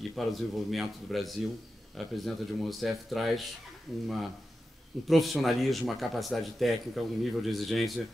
e para o desenvolvimento do Brasil. A presidenta Dilma Rousseff traz uma, um profissionalismo, uma capacidade técnica, um nível de exigência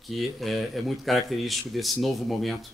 que é, é muito característico desse novo momento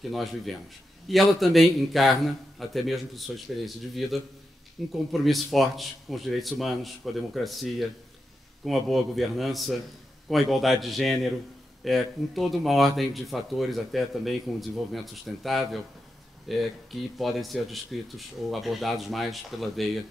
que nós vivemos. E ela também encarna, até mesmo por sua experiência de vida, um compromisso forte com os direitos humanos, com a democracia, com a boa governança, com a igualdade de gênero, é, com toda uma ordem de fatores, até também com o desenvolvimento sustentável, é, que podem ser descritos ou abordados mais pela veia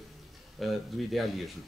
é, do idealismo.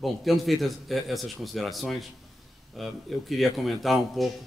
bom, tendo feito essas considerações, eu queria comentar um pouco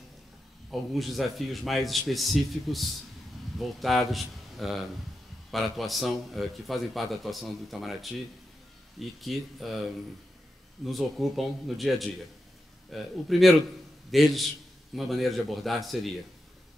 alguns desafios mais específicos voltados para a atuação, que fazem parte da atuação do Itamaraty e que nos ocupam no dia a dia. O primeiro deles, uma maneira de abordar seria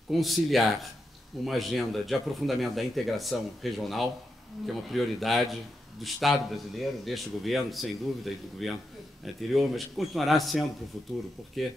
conciliar uma agenda de aprofundamento da integração regional, que é uma prioridade do Estado brasileiro, deste governo, sem dúvida, e do governo anterior, mas que continuará sendo para o futuro, porque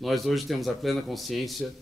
nós hoje temos a plena consciência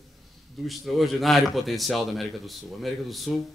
do extraordinário potencial da América do Sul. A América do Sul,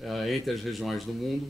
é, entre as regiões do mundo,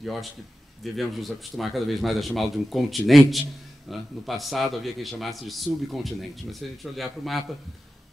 e eu acho que devemos nos acostumar cada vez mais a chamá-lo de um continente. Né? No passado havia quem chamasse de subcontinente, mas se a gente olhar para o mapa,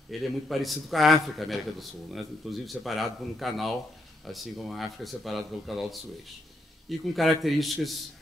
ele é muito parecido com a África, América do Sul, né? inclusive separado por um canal, assim como a África é separada pelo canal de Suez. E com características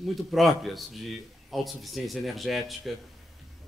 muito próprias de autossuficiência energética,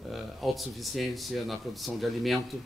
uh, autossuficiência na produção de alimento,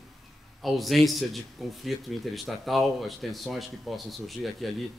ausência de conflito interestatal, as tensões que possam surgir aqui e ali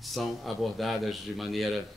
são abordadas de maneira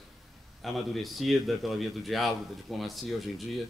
amadurecida pela via do diálogo, da diplomacia hoje em dia.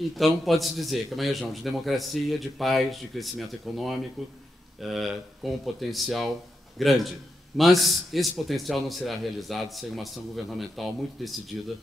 Então, pode-se dizer que é uma região de democracia, de paz, de crescimento econômico, uh, com um potencial grande. Mas esse potencial não será realizado sem uma ação governamental muito decidida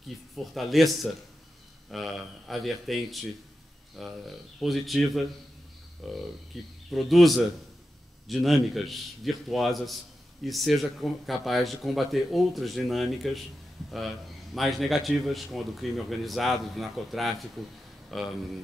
que fortaleça uh, a vertente uh, positiva, que produza dinâmicas virtuosas e seja capaz de combater outras dinâmicas mais negativas, como a do crime organizado, do narcotráfico, um,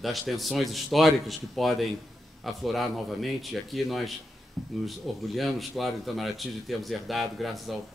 das tensões históricas que podem aflorar novamente. E aqui nós nos orgulhamos, claro, em Itamaraty, de termos herdado, graças ao,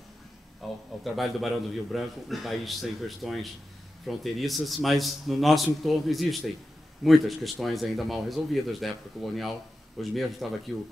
ao, ao, trabalho do Barão do Rio Branco, um país sem questões fronteiriças, mas no nosso entorno existem muitas questões ainda mal resolvidas da época colonial. Hoje mesmo estava aqui o,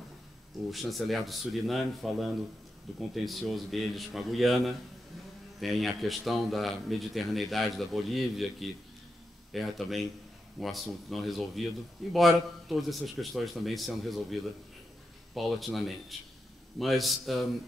o chanceler do Suriname falando do contencioso deles com a Guiana, tem a questão da mediterraneidade da Bolívia, que é também um assunto não resolvido, embora todas essas questões também sendo resolvidas paulatinamente. Mas um,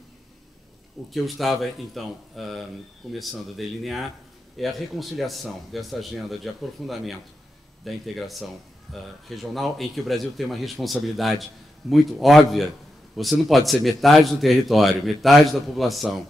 o que eu estava, então, um, começando a delinear é a reconciliação dessa agenda de aprofundamento da integração uh, regional, em que o Brasil tem uma responsabilidade muito óbvia. Você não pode ser metade do território, metade da população,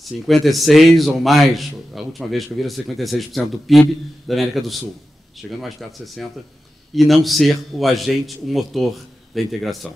56 ou mais, a última vez que eu vi era 56% do PIB da América do Sul, chegando mais perto de 60%, e não ser o agente, o motor da integração.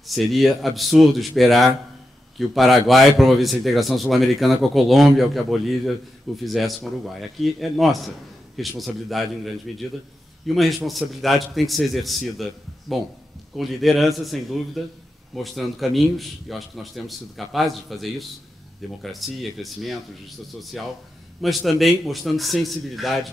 Seria absurdo esperar que o Paraguai promovesse a integração sul-americana com a Colômbia ou que a Bolívia o fizesse com o Uruguai. Aqui é nossa responsabilidade em grande medida e uma responsabilidade que tem que ser exercida, bom, com liderança, sem dúvida, mostrando caminhos, e eu acho que nós temos sido capazes de fazer isso, democracia, crescimento, justiça social, mas também mostrando sensibilidade,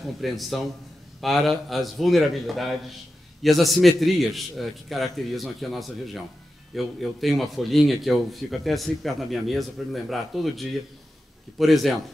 compreensão para as vulnerabilidades e as assimetrias uh, que caracterizam aqui a nossa região. Eu, eu, tenho uma folhinha que eu fico até sempre perto da minha mesa para me lembrar todo dia que, por exemplo,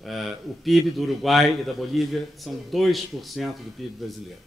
uh, o PIB do Uruguai e da Bolívia são 2% do PIB brasileiro.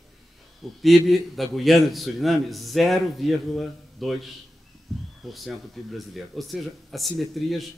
O PIB da Guiana e do Suriname, 0,2% do PIB brasileiro. Ou seja, assimetrias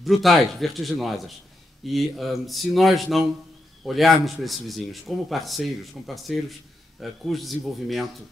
brutais, vertiginosas. E um, se nós não olharmos para esses vizinhos como parceiros, como parceiros uh, cujo desenvolvimento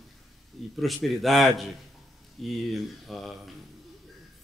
e prosperidade e uh,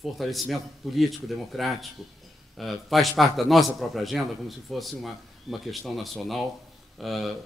fortalecimento político, democrático, uh, faz parte da nossa própria agenda, como se fosse uma, uma questão nacional,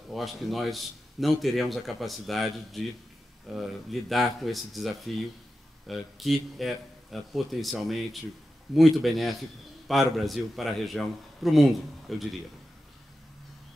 eu acho que nós não teremos a capacidade de lidar com esse desafio que é potencialmente muito benéfico para o Brasil, para a região, para o mundo, eu diria.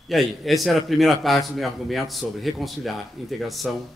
E aí, essa era a primeira parte do meu argumento sobre reconciliar integração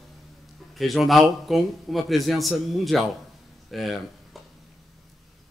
regional com uma presença mundial. É,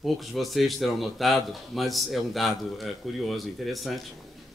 poucos de vocês terão notado, mas é um dado é, curioso e interessante,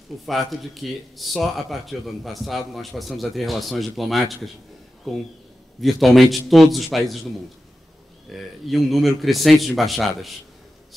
o fato de que só a partir do ano passado nós passamos a ter relações diplomáticas com virtualmente todos os países do mundo. É, e um número crescente de embaixadas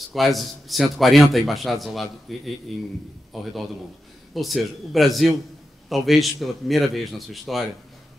quase 140 embaixadas ao, lado, em, em, ao redor do mundo. Ou seja, o Brasil, talvez pela primeira vez na sua história,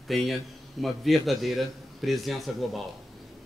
tenha uma verdadeira presença global.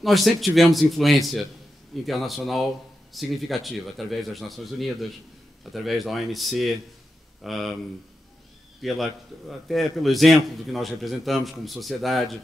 Nós sempre tivemos influência internacional significativa, através das Nações Unidas, através da OMC, um, pela, até pelo exemplo do que nós representamos como sociedade,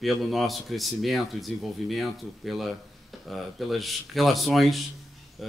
pelo nosso crescimento e desenvolvimento, pela, uh, pelas relações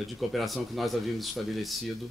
de cooperação que nós havíamos estabelecido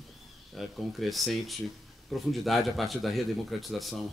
uh, com crescente profundidade a partir da redemocratização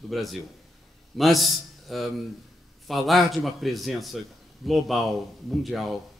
do Brasil. Mas um, falar de uma presença global, mundial,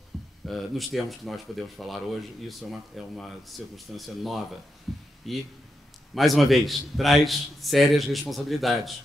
nos termos que nós podemos falar hoje, isso é uma, é uma circunstância nova. E, mais uma vez, traz sérias responsabilidades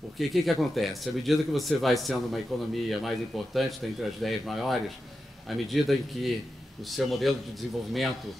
porque o que, que acontece? À medida que você vai sendo uma economia mais importante, entre as dez maiores, à medida em que o seu modelo de desenvolvimento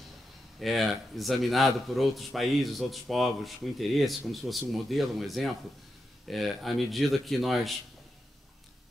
é examinado por outros países, outros povos, com interesse, como se fosse um modelo, um exemplo, é, à medida que nós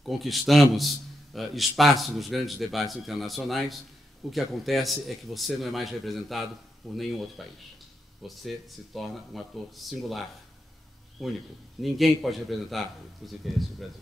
conquistamos uh, espaço nos grandes debates internacionais, o que acontece é que você não é mais representado por nenhum outro país. Você se torna um ator singular único. Ninguém pode representar os interesses do Brasil.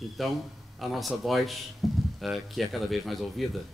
Então, a nossa voz, uh, que é cada vez mais ouvida,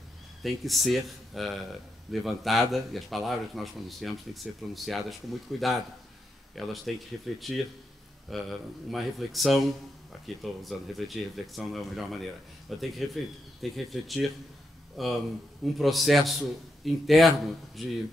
tem que ser uh, levantada e as palavras que nós pronunciamos têm que ser pronunciadas com muito cuidado. Elas têm que refletir uh, uma reflexão, aqui estou usando refletir, reflexão não é a melhor maneira, mas tem que refletir, tem que refletir um, um processo interno de,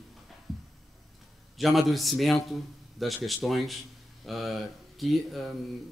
de amadurecimento das questões uh, que, um,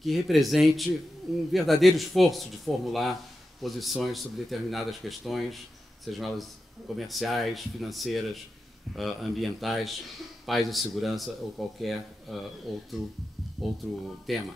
que represente um verdadeiro esforço de formular posições sobre determinadas questões, sejam elas comerciais, financeiras, uh, ambientais, paz e segurança ou qualquer uh, outro, outro tema.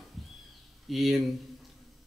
E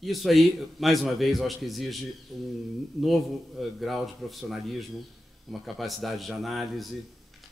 isso aí, mais uma vez, eu acho que exige um novo uh, grau de profissionalismo, uma capacidade de análise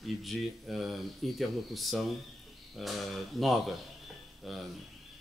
e de interlocução nova.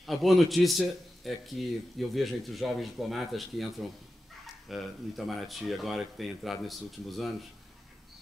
A boa notícia é que eu vejo entre os jovens diplomatas que entram uh, no Itamaraty agora, que tem entrado nesses últimos anos,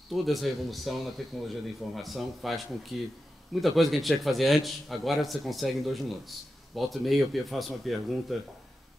toda essa revolução na tecnologia da informação faz com que muita coisa que a gente tinha que fazer antes, agora você consegue em dois minutos. Volta e meia eu faço uma pergunta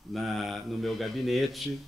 na, no meu gabinete,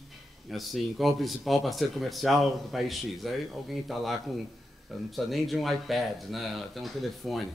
assim, qual o principal parceiro comercial do país X? Aí alguém está lá com, não precisa nem de um iPad, né? tem um telefone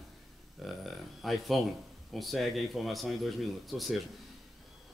uh, iPhone consegue a informação em dois minutos. Ou seja,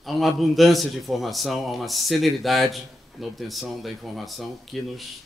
há uma abundância de informação, há uma celeridade na obtenção da informação que nos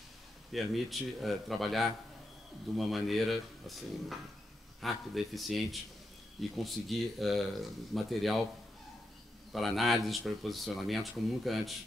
permite uh, trabalhar de uma maneira assim, rápida, eficiente e conseguir uh, material para análises, para posicionamentos, como nunca antes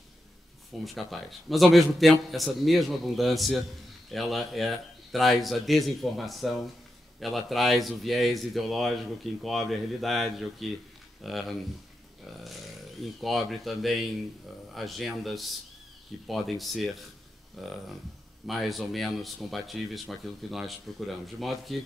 fomos capazes. Mas, ao mesmo tempo, essa mesma abundância ela é, traz a desinformação ela traz o viés ideológico que encobre a realidade, ou que uh, encobre também uh, agendas que podem ser mais ou menos compatíveis com aquilo que nós procuramos. De modo que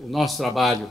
o nosso trabalho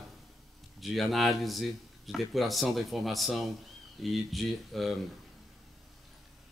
de análise, de depuração da informação e de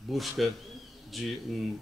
busca de um,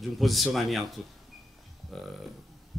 de um posicionamento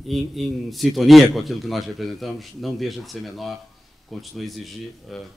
em, em, sintonia com aquilo que nós representamos, não deixa de ser menor, continua a exigir uh,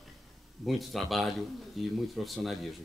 muito trabalho e muito profissionalismo.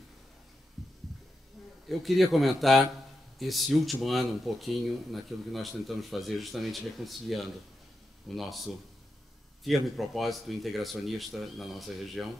Eu queria comentar esse último ano um pouquinho naquilo que nós tentamos fazer, justamente reconciliando o nosso firme propósito integracionista na nossa região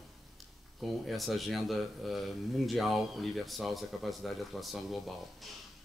com essa agenda uh, mundial, universal, essa capacidade de atuação global.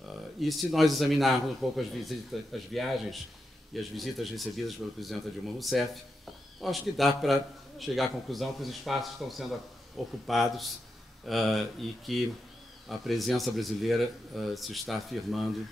Uh, e se nós examinarmos um pouco as, visitas, as viagens e as visitas recebidas pelo presidente Dilma Rousseff, acho que dá para chegar à conclusão que os espaços estão sendo ocupados uh, e que a presença brasileira uh, se está afirmando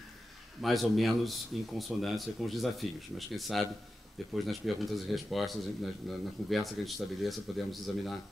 mais ou menos em consonância com os desafios. Mas quem sabe, depois nas perguntas e respostas, na, na, conversa que a gente estabeleça, podemos examinar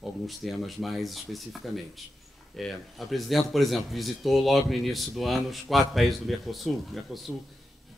alguns temas mais especificamente. É, a presidenta, por exemplo, visitou logo no início do ano os quatro países do Mercosul. O Mercosul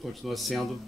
continua sendo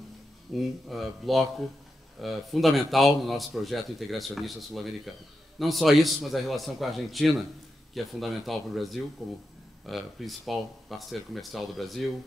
um uh, bloco uh, fundamental no nosso projeto integracionista sul-americano. Não só isso, mas a relação com a Argentina, que é fundamental para o Brasil, como uh, principal parceiro comercial do Brasil,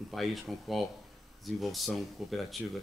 um país com o qual desenvolção cooperativa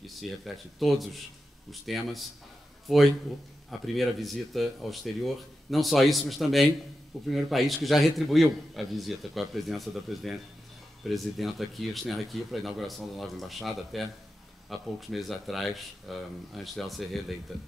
que se reflete em todos os, os temas, foi a primeira visita ao exterior. Não só isso, mas também o primeiro país que já retribuiu a visita com a presença da presidente presidenta Kirchner aqui para a inauguração da nova embaixada, até há poucos meses atrás, antes dela ser reeleita.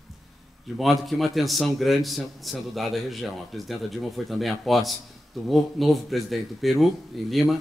De modo que uma atenção grande sendo dada à região. A presidenta Dilma foi também à posse do novo presidente do Peru, em Lima,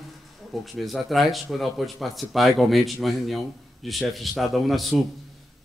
poucos meses atrás, quando ela pôde participar igualmente de uma reunião de chefes de Estado da Unasul.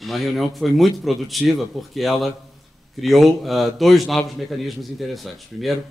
Uma reunião que foi muito produtiva, porque ela criou uh, dois novos mecanismos interessantes. Primeiro,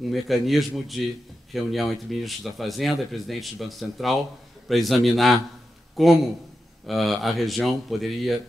um mecanismo de reunião entre ministros da Fazenda e presidentes do Banco Central para examinar como a região poderia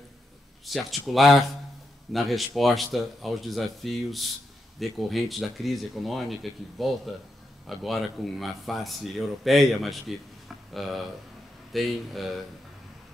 se articular na resposta aos desafios decorrentes da crise econômica que volta agora com uma face europeia, mas que uh, tem uh,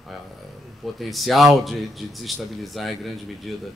o potencial de, de, desestabilizar em grande medida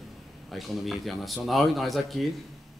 a economia internacional. E nós aqui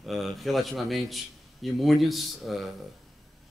uh, relativamente imunes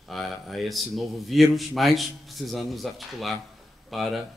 a, a, esse novo vírus, mas precisando nos articular para,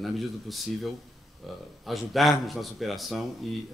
na medida do possível, ajudarmos na superação e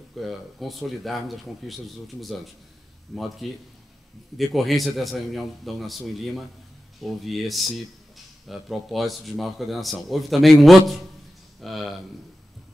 consolidarmos as conquistas dos últimos anos. De modo que em decorrência dessa reunião da Unasul em Lima, houve esse propósito de maior coordenação. Houve também um outro,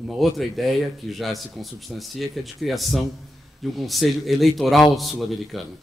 uma outra ideia que já se consubstancia, que é a de criação de um Conselho Eleitoral Sul-Americano.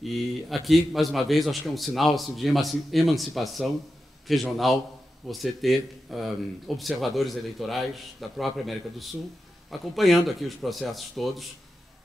E aqui, mais uma vez, acho que é um sinal assim, de emancipação regional você ter um, observadores eleitorais da própria América do Sul acompanhando aqui os processos todos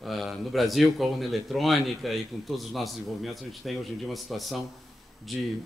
Uh, no Brasil, com a urna eletrônica e com todos os nossos desenvolvimentos, a gente tem hoje em dia uma situação de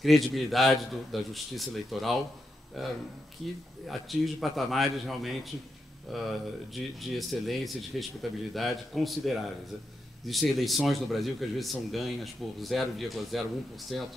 credibilidade do, da justiça eleitoral uh, que atinge patamares realmente uh, de, de, excelência, de respeitabilidade consideráveis. Existem eleições no Brasil que às vezes são ganhas por 0,01%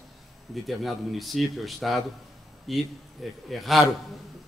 em determinado município ou estado e é, é raro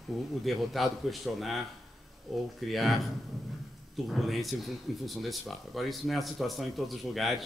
o, o derrotado questionar ou criar turbulência em, função desse fato. Agora, isso não é a situação em todos os lugares.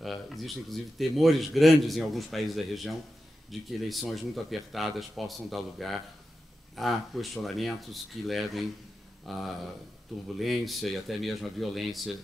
Uh, existem, inclusive, temores grandes em alguns países da região de que eleições muito apertadas possam dar lugar a questionamentos que levem a turbulência e até mesmo a violência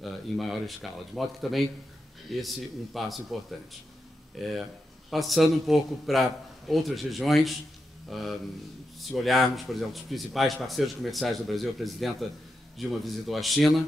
uh, em maior escala. De modo que também esse é um passo importante. É, passando um pouco para outras regiões, se olharmos, por exemplo, os principais parceiros comerciais do Brasil, a presidenta Dilma visitou a China,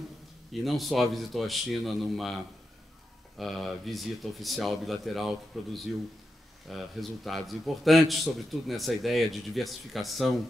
e não só visitou a China numa uh, visita oficial bilateral que produziu uh, resultados importantes, sobretudo nessa ideia de diversificação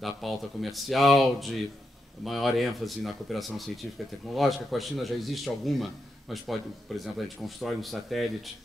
da pauta comercial, de maior ênfase na cooperação científica e tecnológica. Com a China já existe alguma, mas pode, por exemplo, a gente constrói um satélite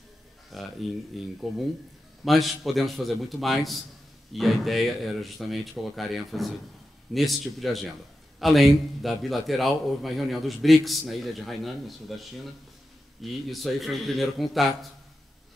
uh, em, em comum, mas podemos fazer muito mais, e a ideia era justamente colocar ênfase nesse tipo de agenda. Além da bilateral, houve uma reunião dos BRICS na ilha de Hainan, no sul da China, e isso aí foi um primeiro contato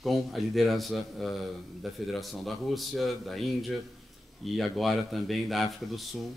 com a liderança uh, da Federação da Rússia, da Índia e agora também da África do Sul,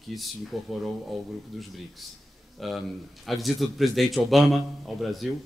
que se incorporou ao grupo dos BRICS. Um, a visita do presidente Obama ao Brasil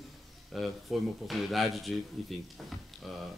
uh, foi uma oportunidade de, enfim, uh,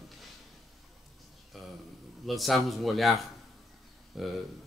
lançarmos um olhar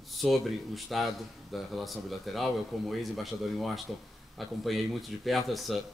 sobre o estado da relação bilateral. Eu, como ex-embaixador em Washington, acompanhei muito de perto essa,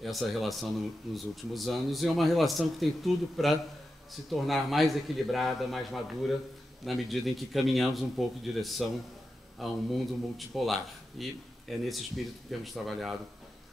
essa relação no, nos últimos anos, e é uma relação que tem tudo para se tornar mais equilibrada, mais madura, na medida em que caminhamos um pouco em direção a um mundo multipolar. E é nesse espírito que temos trabalhado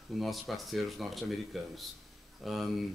com nossos parceiros norte-americanos. Um,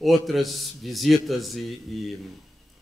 outras visitas e, e,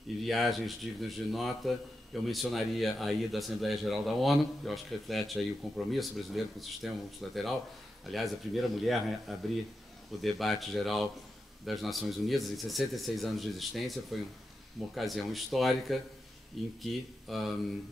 e viagens dignas de nota eu mencionaria a ida à Assembleia Geral da ONU, eu acho que reflete aí o compromisso brasileiro com o sistema multilateral. Aliás, a primeira mulher a abrir o debate geral das Nações Unidas, em 66 anos de existência, foi uma ocasião histórica em que, de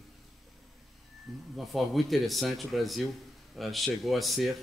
uma forma muito interessante, o Brasil uh, chegou a ser,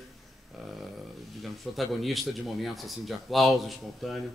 uh, digamos, protagonista de momentos assim de aplauso espontâneo,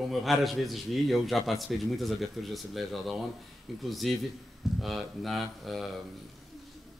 como eu raras vezes vi, eu já participei de muitas aberturas de Assembleia Geral da ONU, inclusive uh, na, uh,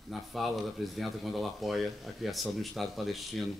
na fala da presidenta quando ela apoia a criação do Estado palestino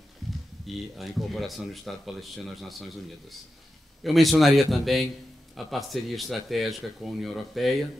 e a incorporação do Estado palestino às Nações Unidas. Eu mencionaria também a parceria estratégica com a União Europeia.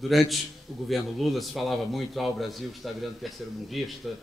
Durante o governo Lula se falava muito, ah, o Brasil está virando terceiro mundista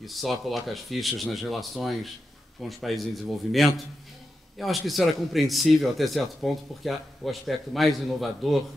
e só coloca as fichas nas relações com os países em desenvolvimento. Eu acho que isso era compreensível até certo ponto, porque o aspecto mais inovador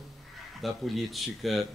da política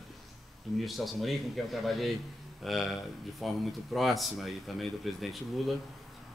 do ministro Celso Amorim, com quem eu trabalhei uh, de forma muito próxima, e também do presidente Lula,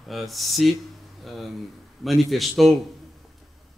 uh, se uh, manifestou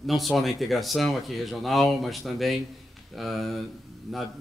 não só na integração aqui regional, mas também na,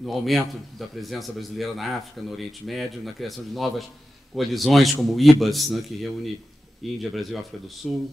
no aumento da presença brasileira na África, no Oriente Médio, na criação de novas coalizões como o IBAS, né, que reúne Índia, Brasil África do Sul,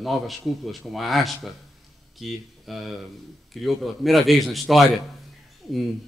novas cúpulas como a ASPA, que criou pela primeira vez na história um,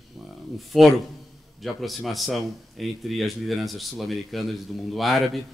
um foro de aproximação entre as lideranças sul-americanas e do mundo árabe,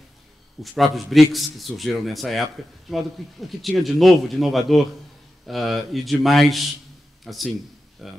os próprios BRICS, que surgiram nessa época, de modo que o que tinha de novo, de inovador uh, e de mais, assim, um, ah,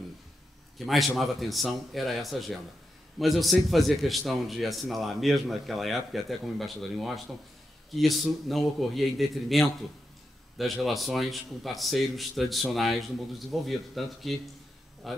que mais chamava atenção era essa agenda. Mas eu sempre fazia questão de assinalar, mesmo naquela época, até como embaixador em Washington, que isso não ocorria em detrimento das relações com parceiros tradicionais do mundo desenvolvido. Tanto que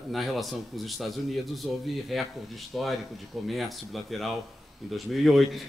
na relação com os Estados Unidos, houve recorde histórico de comércio bilateral em 2008,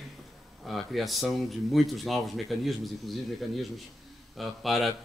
a criação de muitos novos mecanismos, inclusive mecanismos uh, para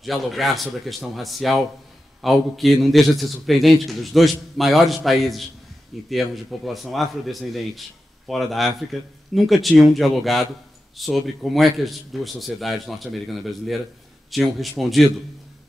dialogar sobre a questão racial, algo que não deixa de ser surpreendente, que os dois maiores países em termos de população afrodescendente fora da África nunca tinham dialogado sobre como é que as duas sociedades, norte-americana e brasileira, tinham respondido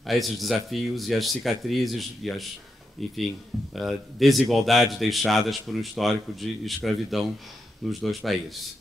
a esses desafios e as cicatrizes e as enfim, uh, desigualdades deixadas por um histórico de escravidão nos dois países.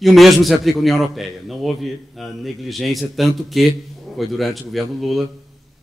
E o mesmo se aplica à União Europeia. Não houve uh, negligência, tanto que foi durante o governo Lula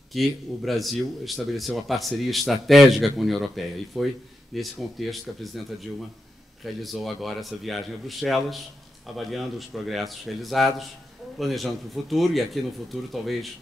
que o Brasil estabeleceu uma parceria estratégica com a União Europeia. E foi nesse contexto que a presidenta Dilma realizou agora essa viagem a Bruxelas, avaliando os progressos realizados, planejando para o futuro, e aqui no futuro talvez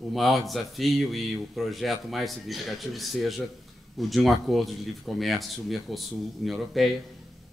o maior desafio e o projeto mais significativo seja o de um acordo de livre comércio Mercosul-União Europeia,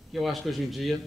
que eu acho que hoje em dia,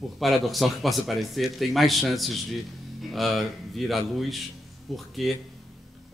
por paradoxal que possa parecer, tem mais chances de uh, vir à luz, porque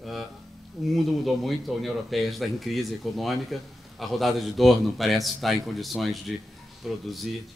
uh, o mundo mudou muito, a União Europeia está em crise econômica, a rodada de dor não parece estar em condições de produzir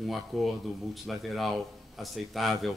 um acordo multilateral aceitável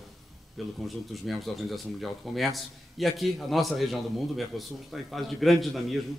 pelo conjunto dos membros da Organização Mundial do Comércio, e aqui, a nossa região do mundo, o Mercosul, está em fase de grande dinamismo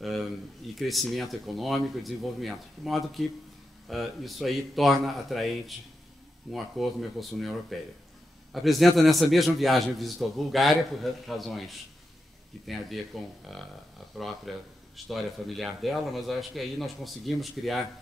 uh, e crescimento econômico e desenvolvimento, de modo que uh, isso aí torna atraente um acordo Mercosul-União Europeia. A presidenta, nessa mesma viagem, visitou a Bulgária por razões que têm a ver com a, a própria história familiar dela, mas acho que aí nós conseguimos criar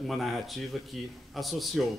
uma narrativa que associou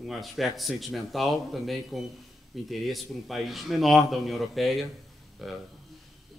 um aspecto sentimental também com interesse por um país menor da União Europeia, eh,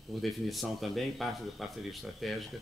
por definição também, parte da parceria estratégica,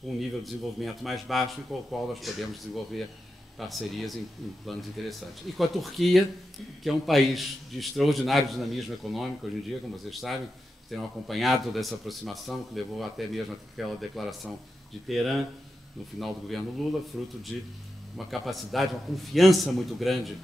com um nível de desenvolvimento mais baixo e com o qual nós podemos desenvolver parcerias em, em, planos interessantes. E com a Turquia, que é um país de extraordinário dinamismo econômico hoje em dia, como vocês sabem, terão acompanhado toda essa aproximação, que levou até mesmo aquela declaração de Teherã, no final do governo Lula, fruto de uma capacidade, uma confiança muito grande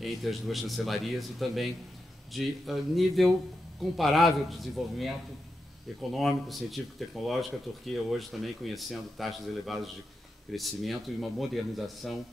entre as duas chancelarias e também de uh, nível comparável de desenvolvimento econômico, científico, tecnológico, a Turquia hoje também conhecendo taxas elevadas de crescimento e uma modernização,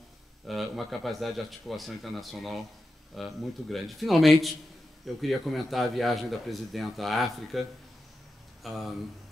uh, uma capacidade de articulação internacional uh, muito grande. Finalmente, eu queria comentar a viagem da presidenta à África,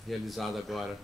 realizada agora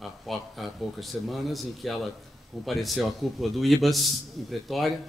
há, há poucas semanas, em que ela compareceu à cúpula do IBAS em Pretória,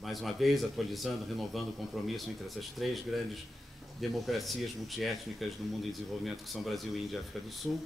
mais uma vez, atualizando, renovando o compromisso entre essas três grandes democracias multiétnicas do mundo em desenvolvimento, que são Brasil, Índia e África do Sul,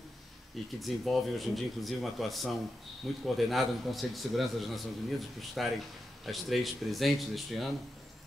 e que desenvolvem hoje em dia, inclusive, uma atuação muito coordenada no Conselho de Segurança das Nações Unidas, por estarem as três presentes este ano,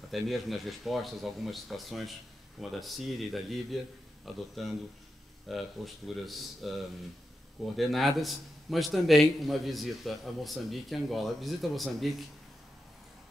até mesmo nas respostas a algumas situações, como a da Síria e da Líbia, adotando uh, posturas um, coordenadas, mas também uma visita a Moçambique e Angola. Visita a Moçambique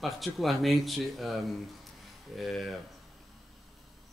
particularmente é,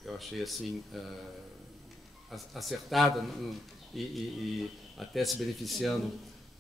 eu achei assim uh, acertada no, e, e, e, até se beneficiando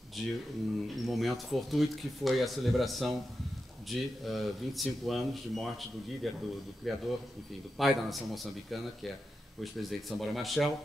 de um, um, momento fortuito que foi a celebração de uh, ah, 25 anos de morte do líder, do, do, criador, enfim, do pai da nação moçambicana, que é o ex-presidente Sambora Machel,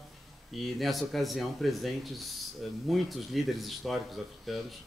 e nessa ocasião presentes uh, muitos líderes históricos africanos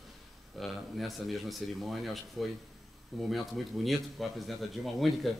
nessa mesma cerimônia. Acho que foi um momento muito bonito com a presidenta Dilma, a única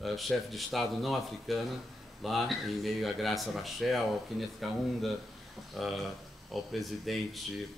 uh, chefe de Estado não africana, lá em meio a Graça Machel, ao Kenneth Kaunda, uh, ao presidente,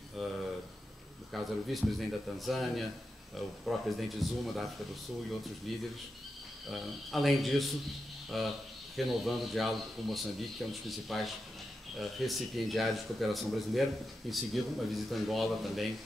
no caso era o vice-presidente da Tanzânia, o próprio presidente Zuma da África do Sul e outros líderes. além disso, renovando o diálogo com Moçambique, que é um dos principais recipiendiários de cooperação brasileira. Em seguida, uma visita a Angola também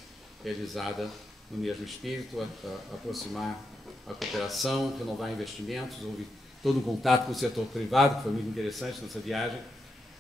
realizada no mesmo espírito, a, a aproximar a cooperação, renovar investimentos, houve todo um contato com o setor privado, que foi muito interessante nessa viagem.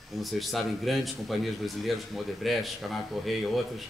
Como vocês sabem, grandes companhias brasileiras como Odebrecht, Camargo Correia e outras,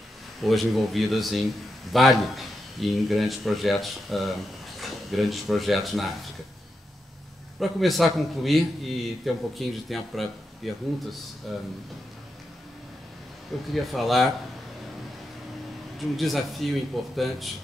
hoje envolvidas em Vale e em grandes projetos, uh, grandes projetos na África. Para começar a concluir e ter um pouquinho de tempo para perguntas, um, ah, eu queria falar de um desafio importante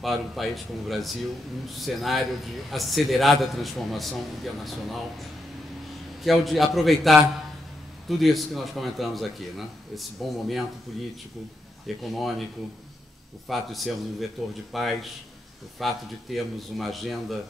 para um país como o Brasil, um cenário de acelerada transformação internacional, que é o de aproveitar tudo isso que nós comentamos aqui, né? esse bom momento político, econômico, o fato de sermos um vetor de paz, o fato de termos uma agenda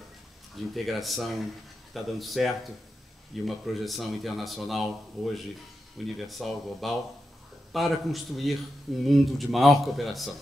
de integração que está dando certo e uma projeção internacional hoje universal, global, para construir um mundo de maior cooperação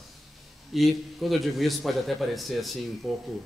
e quando eu digo isso, pode até parecer assim um pouco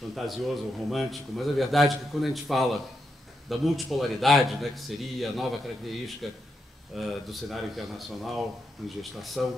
fantasioso ou romântico, mas a verdade é que quando a gente fala da multipolaridade, né, que seria a nova característica uh, do cenário internacional em gestação,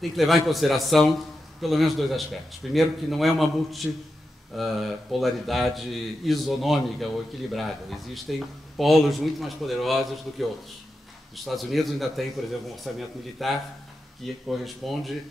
tem que levar em consideração pelo menos dois aspectos. Primeiro, que não é uma multipolaridade uh, isonômica ou equilibrada. Existem polos muito mais poderosos do que outros. Os Estados Unidos ainda tem, por exemplo, um orçamento militar que corresponde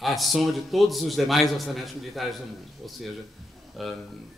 a soma de todos os demais orçamentos militares do mundo. Ou seja,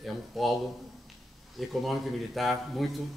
é um polo econômico e militar muito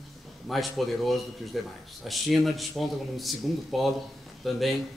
mais poderoso do que os demais. A China desponta como um segundo polo, também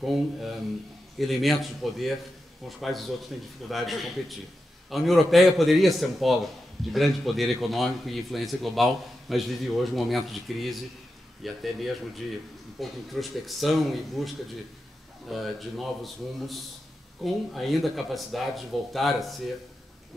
com um, elementos de poder com os quais os outros têm dificuldade de competir. A União Europeia poderia ser um polo de grande poder econômico e influência global, mas vive hoje um momento de crise e até mesmo de um pouco de introspecção e busca de, uh, de novos rumos com ainda capacidade de voltar a ser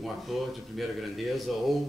um ator de primeira grandeza ou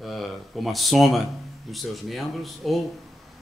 uh, como a soma dos seus membros ou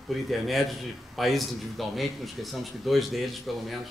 por intermédio de países individualmente, não esqueçamos que dois deles, pelo menos,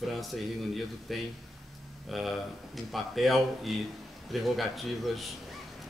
França e Reino Unido, têm uh, um papel e prerrogativas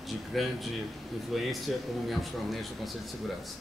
de grande influência como membros permanentes do Conselho de Segurança.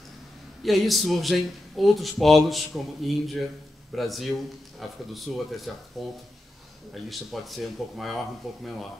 E aí surgem outros polos, como Índia, Brasil, África do Sul, até certo ponto, a lista pode ser um pouco maior, um pouco menor.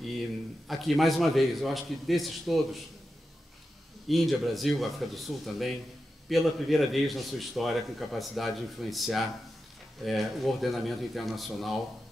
E aqui, mais uma vez, eu acho que desses todos, Índia, Brasil, África do Sul também, pela primeira vez na sua história, com capacidade de influenciar é, o ordenamento internacional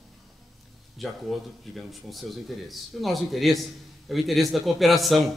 de acordo, digamos, com seus interesses. E o nosso interesse é o interesse da cooperação.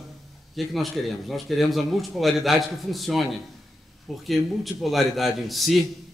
O que, é que nós queremos? Nós queremos a multipolaridade que funcione, porque multipolaridade em si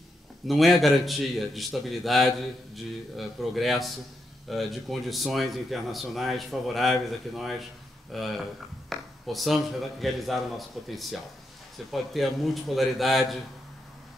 não é a garantia de estabilidade, de uh, progresso, uh, de condições internacionais favoráveis a que nós uh, possamos realizar o nosso potencial. Você pode ter a multipolaridade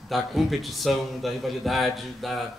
da competição, da rivalidade, da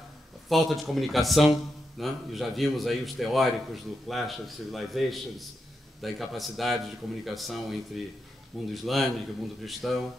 falta de comunicação, né? e já vimos aí os teóricos do Clash of Civilizations, da incapacidade de comunicação entre mundo islâmico e mundo cristão,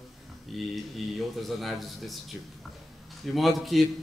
e, e outras análises desse tipo. De modo que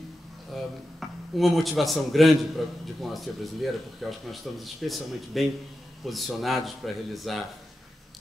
uma motivação grande para a diplomacia brasileira, porque eu acho que nós estamos especialmente bem posicionados para realizar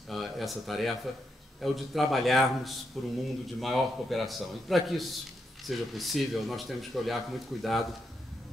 uh, essa tarefa, é o de trabalharmos por um mundo de maior cooperação. E para que isso seja possível, nós temos que olhar com muito cuidado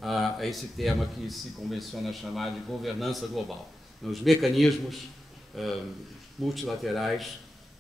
a, a esse tema que se convenciona chamar de governança global, os mecanismos uh, multilaterais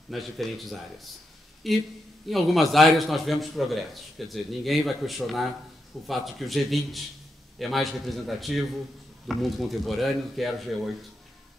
nas diferentes áreas. E em algumas áreas nós vemos progressos, quer dizer, ninguém vai questionar o fato de que o G20 é mais representativo do mundo contemporâneo do que era o G8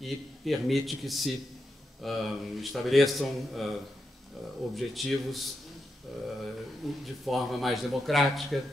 e permite que se uh, estabeleçam uh, uh, objetivos de forma mais democrática,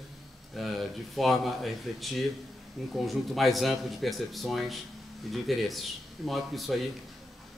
de forma a refletir um conjunto mais amplo de percepções e de interesses. De modo que isso aí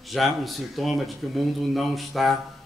já é um sintoma de que o mundo não está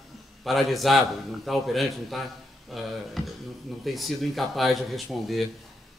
paralisado, não está operante, não, está, uh, não, tem sido incapaz de responder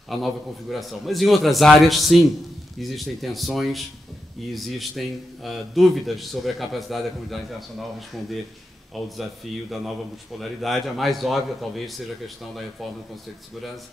à nova configuração. Mas em outras áreas, sim, existem tensões e existem uh, dúvidas sobre a capacidade da comunidade internacional responder ao desafio da nova multipolaridade. A mais óbvia, talvez, seja a questão da reforma do Conselho de Segurança,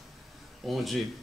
onde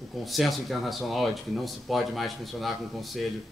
o consenso internacional é de que não se pode mais funcionar com um conselho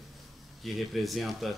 que representa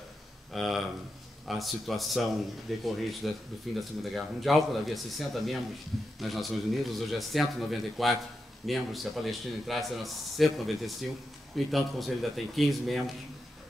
uh, a situação decorrente da, do fim da Segunda Guerra Mundial, quando havia 60 membros nas Nações Unidas, hoje é 194 membros, se a Palestina entrasse, eram 195, no entanto, o Conselho ainda tem 15 membros,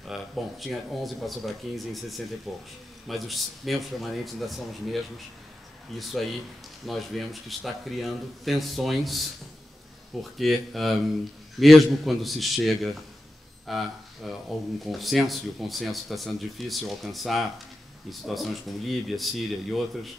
uh, bom, tinha 11, passou para 15 em 60 e poucos, mas os membros permanentes ainda são os mesmos, isso aí nós vemos que está criando tensões, porque um, mesmo quando se chega a algum consenso, e o consenso está sendo difícil alcançar em situações como Líbia, Síria e outras,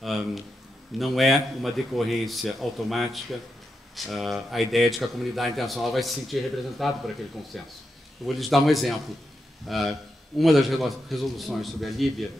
um, não é uma decorrência automática uh, a ideia de que a comunidade internacional vai se sentir representada por aquele consenso. Eu vou lhes dar um exemplo. Uh, uma das resoluções sobre a Líbia,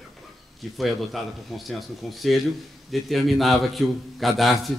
que foi adotada por consenso no Conselho, determinava que o Gaddafi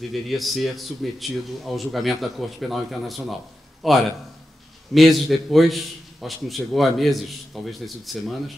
deveria ser submetido ao julgamento da Corte Penal Internacional. Ora, Meses depois, acho que não chegou a meses, talvez tenha sido semanas,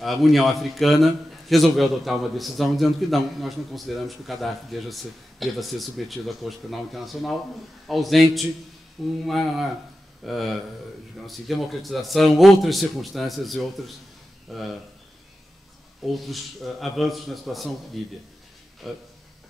a União Africana resolveu adotar uma decisão dizendo que não, nós não consideramos que o Gaddafi deva ser, deva ser submetido à Corte Penal Internacional, ausente uma uh, assim, democratização, outras circunstâncias e outras, uh, outros uh, avanços na situação líbia.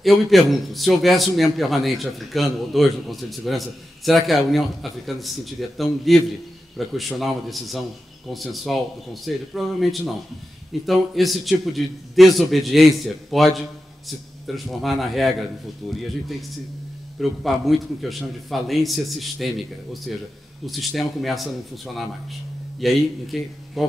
Eu me pergunto, se houvesse um membro permanente africano, ou dois no Conselho de Segurança, será que a União Africana se sentiria tão livre para questionar uma decisão consensual do Conselho? Provavelmente não. Então, esse tipo de desobediência pode se transformar na regra no futuro. E a gente tem que se preocupar muito com o que eu chamo de falência sistêmica, ou seja, o sistema começa a não funcionar mais. E aí, que, qual,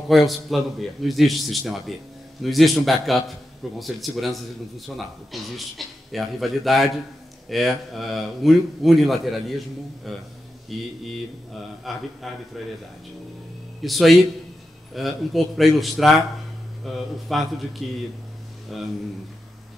qual, é o plano B? Não existe sistema B. Não existe um backup para o Conselho de Segurança se ele não funcionar. O que existe é a rivalidade, é uh, unilateralismo uh, e, e uh, arbitrariedade. Isso aí, um pouco para ilustrar o fato de que, um,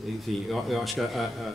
enfim, eu, eu, acho que a, a,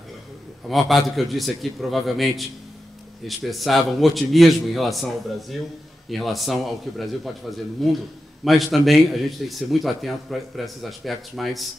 a maior parte do que eu disse aqui provavelmente expressava um otimismo em relação ao Brasil, em relação ao que o Brasil pode fazer no mundo, mas também a gente tem que ser muito atento para esses aspectos mais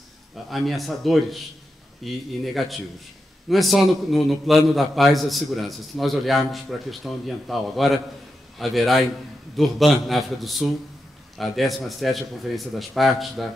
ameaçadores e, e negativos. Não é só no, no, no, plano da paz e da segurança. Se nós olharmos para a questão ambiental, agora haverá em Durban, na África do Sul, a 17ª Conferência das Partes da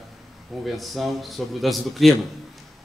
Convenção sobre Mudança do Clima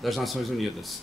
das Nações Unidas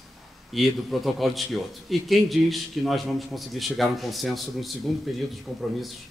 e do Protocolo de Kyoto. E quem diz que nós vamos conseguir chegar a um consenso sobre um segundo período de compromissos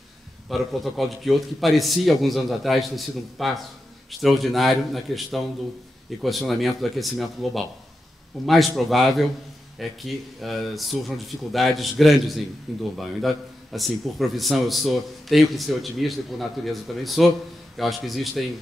para o Protocolo de Kyoto, que parecia, alguns anos atrás, ter sido um passo extraordinário na questão do equacionamento do aquecimento global o mais provável é que uh, surjam dificuldades grandes em, em Durban. Eu ainda, assim, por profissão eu sou, tenho que ser otimista e por natureza também sou. Eu acho que existem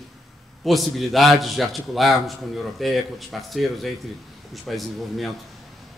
possibilidades de articularmos com a União Europeia, com outros parceiros, entre os países em desenvolvimento,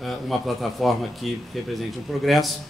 uh, uma plataforma que represente um progresso.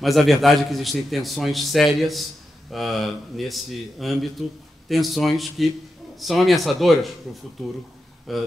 Mas a verdade é que existem tensões sérias uh, nesse âmbito, tensões que são ameaçadoras para o futuro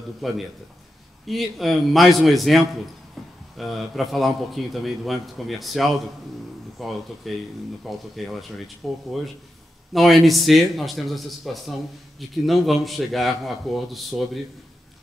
do planeta. E uh, mais um exemplo, uh, para falar um pouquinho também do âmbito comercial, do, do, qual eu toquei, no qual eu toquei relativamente pouco hoje. Na OMC, nós temos essa situação de que não vamos chegar a um acordo sobre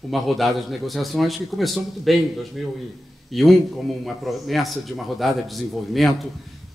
uma rodada de negociações que começou muito bem em 2001, como uma promessa de uma rodada de desenvolvimento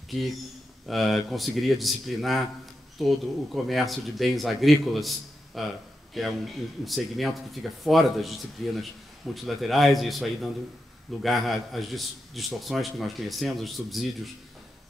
que uh, conseguiria disciplinar todo o comércio de bens agrícolas, que é um, um segmento que fica fora das disciplinas multilaterais, e isso aí dando lugar às distorções que nós conhecemos, os subsídios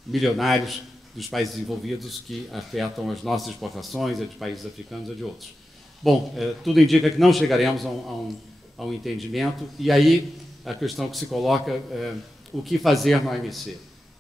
milionários dos países desenvolvidos que afetam as nossas exportações, a de países africanos e de outros. Bom, é, tudo indica que não chegaremos a um, a, um, a um, entendimento, e aí a questão que se coloca é o que fazer no OMC.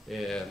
É,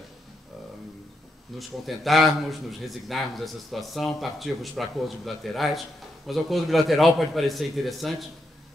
nos contentarmos, nos resignarmos dessa situação, partirmos para acordos bilaterais, mas o acordo bilateral pode parecer interessante,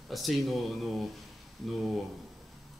assim, no, no, no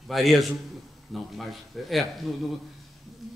varejo, não, mas, é, no, no,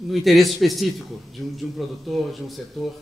no interesse específico de um, de um produtor, de um setor,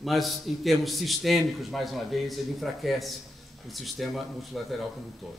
mas em termos sistêmicos, mais uma vez, ele enfraquece o sistema multilateral como um todo.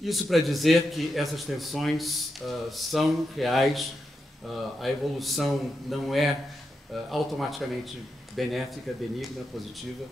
Isso para dizer que essas tensões uh, são reais, uh, a evolução não é uh, automaticamente benéfica, benigna, positiva.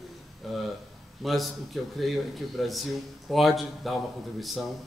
Mas o que eu creio é que o Brasil pode dar uma contribuição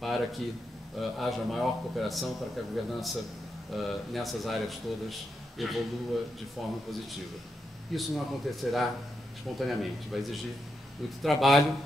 para que uh, haja maior cooperação, para que a governança uh, nessas áreas todas evolua de forma positiva. Isso não acontecerá espontaneamente, vai exigir muito trabalho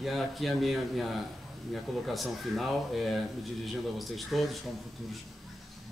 e aqui a minha, minha, minha colocação final é me dirigindo a vocês todos como futuros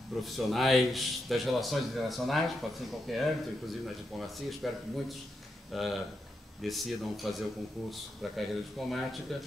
profissionais das relações internacionais, pode ser em qualquer âmbito, inclusive na diplomacia, espero que muitos uh, decidam fazer o concurso para a carreira diplomática,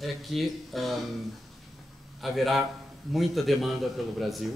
é que um, haverá muita demanda pelo Brasil.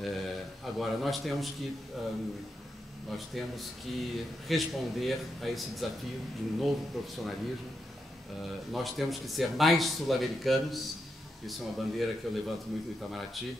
É, agora, nós temos que um, nós temos que responder a esse desafio de um novo profissionalismo. Uh, nós temos que ser mais sul-americanos. Isso é uma bandeira que eu levanto muito no Itamaraty.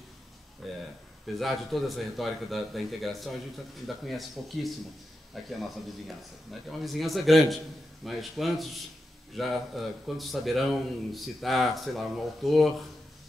É, apesar de toda essa retórica da, da, integração, a gente ainda conhece pouquíssimo aqui a nossa vizinhança. Né? É uma vizinhança grande, mas quantos já uh, quantos saberão citar, sei lá, um autor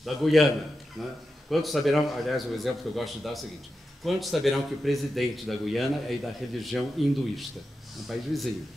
da Guiana? Né? Quantos saberão, aliás, o exemplo que eu gosto de dar é o seguinte: quantos saberão que o presidente da Guiana é da religião hinduísta, um país vizinho?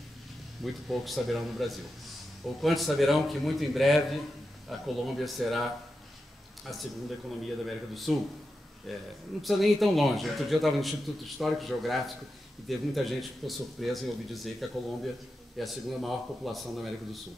Muito poucos saberão no Brasil. Ou quantos saberão que muito em breve a Colômbia será a segunda economia da América do Sul? É, não precisa nem ir tão longe. Outro dia eu estava no Instituto Histórico Geográfico e teve muita gente que ficou surpresa em ouvir dizer que a Colômbia é a segunda maior população da América do Sul.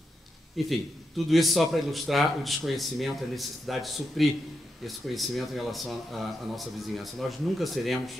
Enfim, tudo isso só para ilustrar o desconhecimento, a necessidade de suprir esse conhecimento em relação à, nossa vizinhança. Nós nunca seremos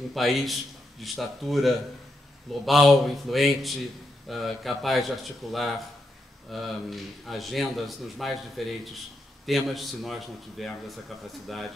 um país de estatura global, influente, uh, capaz de articular um, agendas nos mais diferentes temas se nós não tivermos essa capacidade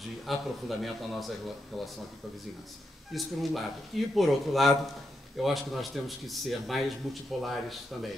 de aprofundamento da nossa relação aqui com a vizinhança. Isso por um lado. E por outro lado, eu acho que nós temos que ser mais multipolares também.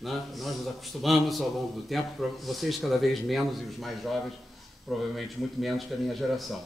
Né? Nós nos acostumamos ao longo do tempo, vocês cada vez menos e os mais jovens, provavelmente muito menos que a minha geração.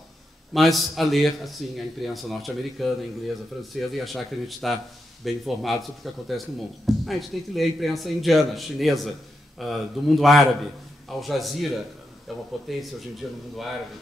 Mas a ler assim a imprensa norte-americana, inglesa, francesa e achar que a gente está bem informado sobre o que acontece no mundo. A gente tem que ler a imprensa indiana, chinesa, uh, do mundo árabe. Al Jazeera é uma potência hoje em dia no mundo árabe.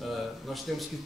Uh, nós temos que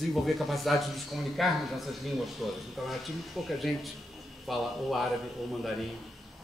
desenvolver capacidade de nos comunicarmos nessas línguas todas. Então, Haiti, muito pouca gente fala ou árabe, ou mandarim,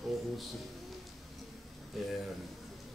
ou russo. É,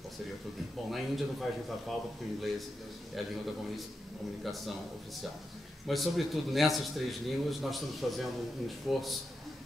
qual seria outro? Bom, na Índia não faz muita falta, porque o inglês é a língua da comunicação oficial. Mas, sobretudo, nessas três línguas, nós estamos fazendo um esforço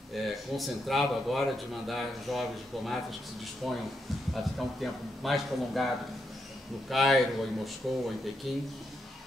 é, concentrado agora de mandar jovens diplomatas que se disponham a ficar um tempo mais prolongado no Cairo, ou em Moscou, ou em Pequim,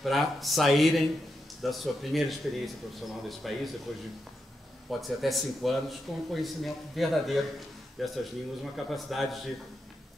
para saírem da sua primeira experiência profissional nesse país, depois de, pode ser até cinco anos, com um conhecimento verdadeiro dessas línguas, uma capacidade de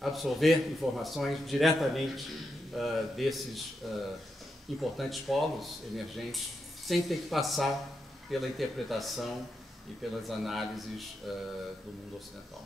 absorver informações diretamente uh, desses uh, importantes polos emergentes, sem ter que passar pela interpretação e pelas análises uh, do mundo ocidental.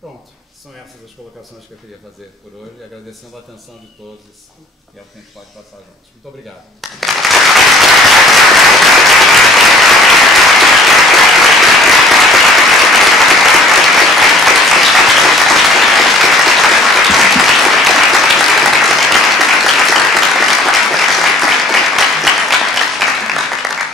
Pronto, são essas as colocações que eu queria fazer por hoje, agradecendo a atenção de todos e é o que a gente pode passar juntos. Muito obrigado.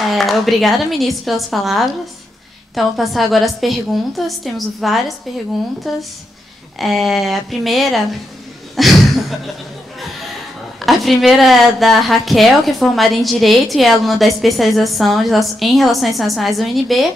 É, obrigada, ministro, pelas palavras. Então, vou passar agora as perguntas. Temos várias perguntas. É, a primeira. a primeira é da Raquel, que é formada em Direito e é aluna da especialização em Relações Internacionais da UNB.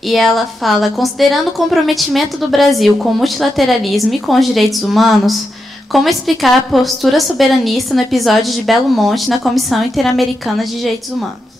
E ela fala: considerando o comprometimento do Brasil com o multilateralismo e com os direitos humanos, como explicar a postura soberanista no episódio de Belo Monte na Comissão Interamericana de Direitos Humanos?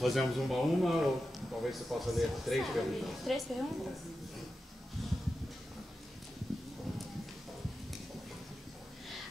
fazemos uma a uma, ou talvez você possa ler três perguntas. Três perguntas?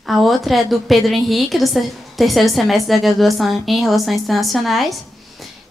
A outra é do Pedro Henrique, do terceiro semestre da graduação em Relações Internacionais.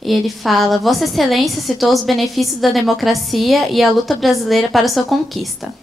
E ele fala: Vossa Excelência citou os benefícios da democracia e a luta brasileira para sua conquista.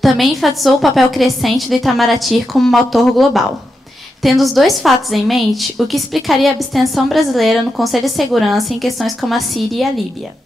Também enfatizou o papel crescente do Itamaraty como motor global. Tendo os dois fatos em mente, o que explicaria a abstenção brasileira no Conselho de Segurança em questões como a Síria e a Líbia?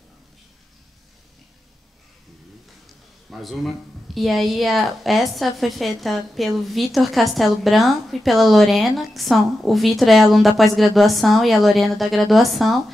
Mais uma. E aí a, essa foi feita pelo Vitor Castelo Branco e pela Lorena, que são o Vitor é aluno da pós-graduação e a Lorena da graduação.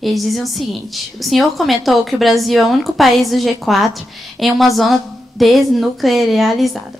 Eles dizem o seguinte: O senhor comentou que o Brasil é o único país do G4 em uma zona desnuclearizada.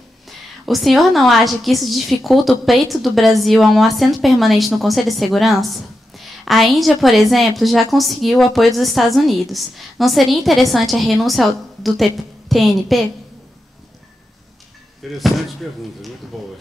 O senhor não acha que isso dificulta o pleito do Brasil a um assento permanente no Conselho de Segurança? A Índia, por exemplo, já conseguiu o apoio dos Estados Unidos. Não seria interessante a renúncia do TNP? Interessantes perguntas, muito boas.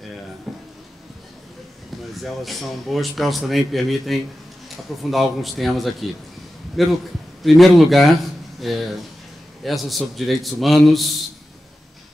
É, mas elas são boas porque elas também permitem aprofundar alguns temas aqui. Primeiro, primeiro lugar, é, essa sobre direitos humanos,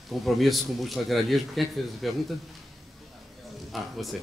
compromisso com o multilateralismo. Quem é que fez essa pergunta? Ah, você.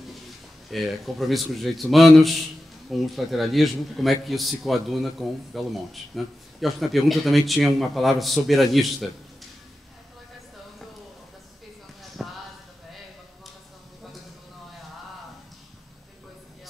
É, compromisso com os direitos humanos, com o multilateralismo, como é que isso se coaduna com Belo Monte. Né? Eu acho que na pergunta também tinha uma palavra soberanista.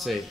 Sei.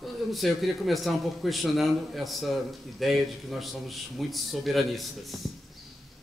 Eu não sei, eu queria começar um pouco questionando essa ideia de que nós somos muito soberanistas.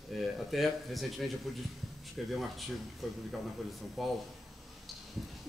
É, até recentemente eu pude escrever um artigo que foi publicado na Folha de São Paulo,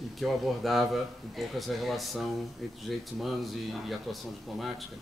em que eu abordava um pouco essa relação entre direitos humanos e, e atuação diplomática.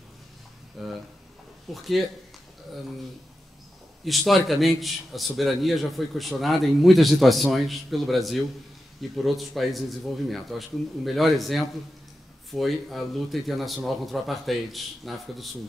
Uh, porque, um, historicamente, a soberania já foi questionada em muitas situações pelo Brasil e por outros países em desenvolvimento. Eu acho que o melhor exemplo foi a luta internacional contra o apartheid na África do Sul.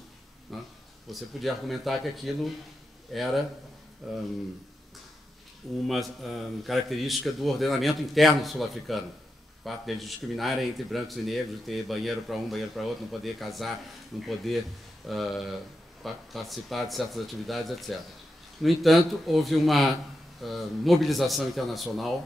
Né? Você podia argumentar que aquilo era um, uma um, característica do ordenamento interno sul-africano. O fato deles discriminarem entre brancos e negros, ter banheiro para um, banheiro para outro, não poder casar, não poder uh, participar de certas atividades, etc. No entanto, houve uma uh, mobilização internacional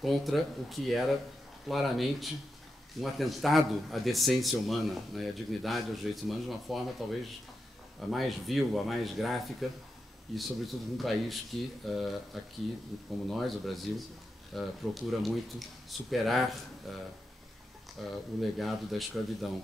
contra o que era claramente um atentado à decência humana, né, à dignidade, aos direitos humanos, de uma forma talvez a mais vil, a mais gráfica, e sobretudo num país que uh, aqui, como nós, o Brasil, uh, procura muito superar uh, o legado da escravidão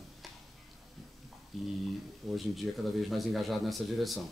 e hoje em dia cada vez mais engajado nessa direção.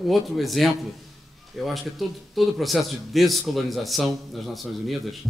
um outro exemplo, eu acho que é todo, todo o processo de descolonização nas Nações Unidas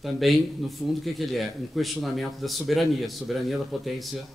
também, no fundo, o que, é que ele é? Um questionamento da soberania, soberania da potência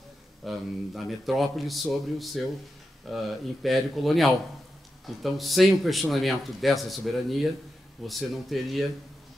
um, da metrópole sobre o seu uh, império colonial. Então, sem o questionamento dessa soberania, você não teria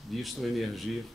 visto emergir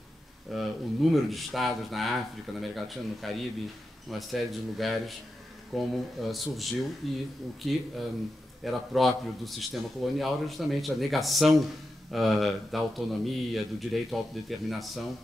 uh, o número de estados na África, na América Latina, no Caribe, uma série de lugares como uh, surgiu e o que um, era próprio do sistema colonial era justamente a negação uh, da autonomia, do direito à autodeterminação,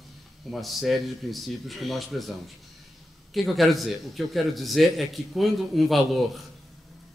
uma série de princípios que nós prezamos. O que, que eu quero dizer? O que eu quero dizer é que quando um valor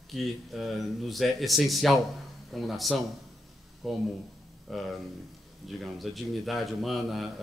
que uh, nos é essencial como nação, como, uh, digamos, a dignidade humana,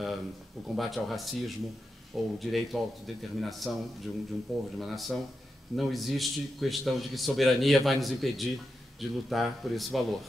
o combate ao racismo ou o direito à autodeterminação de um, de um povo, de uma nação, não existe questão de que soberania vai nos impedir de lutar por esse valor.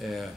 É,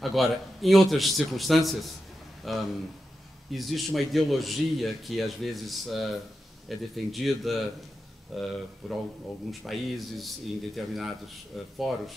Agora, em outras circunstâncias, um, existe uma ideologia que às vezes uh, é defendida uh, por al alguns países em determinados uh, fóruns,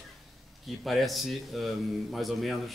que parece um, mais ou menos,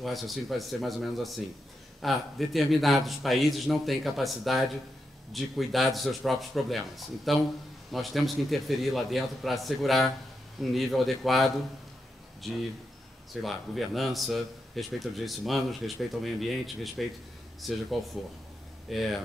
o raciocínio parece ser mais ou menos assim. Ah, determinados países não têm capacidade de cuidar dos seus próprios problemas. Então, nós temos que interferir lá dentro para assegurar um nível adequado de sei lá, governança, respeito aos direitos humanos, respeito ao meio ambiente, respeito seja qual for. É,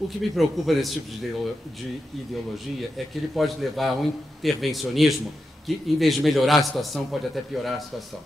o que me preocupa nesse tipo de ideologia é que ele pode levar a um intervencionismo que, em vez de melhorar a situação, pode até piorar a situação.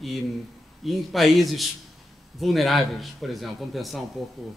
E, em países vulneráveis, por exemplo, vamos pensar um pouco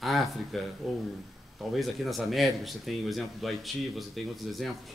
África, ou talvez aqui nas Américas, você tem o exemplo do Haiti, você tem outros exemplos.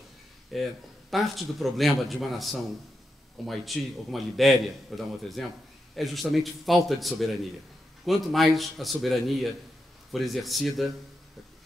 É, parte do problema de uma nação como Haiti ou como a Libéria, para dar um outro exemplo, é justamente falta de soberania. Quanto mais a soberania for exercida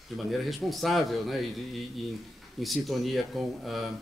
de maneira responsável né, e, e, e em, sintonia com uh,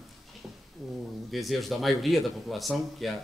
o desejo da maioria da população, que é,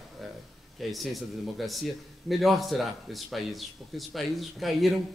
que é a essência da democracia, melhor será para esses países, porque esses países caíram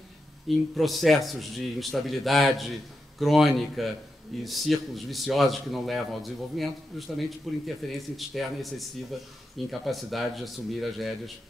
em processos de instabilidade crônica, e círculos viciosos que não levam ao desenvolvimento, justamente por interferência externa excessiva e incapacidade de assumir as rédeas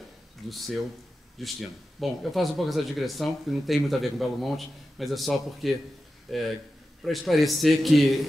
do seu destino. Bom, eu faço um pouco essa digressão, que não tem muito a ver com Belo Monte, mas é só porque, é, para esclarecer que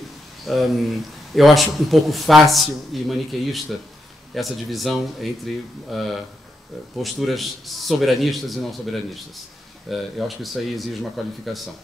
um, eu acho um pouco fácil e maniqueísta essa divisão entre uh, posturas soberanistas e não soberanistas. Uh, eu acho que isso aí exige uma qualificação.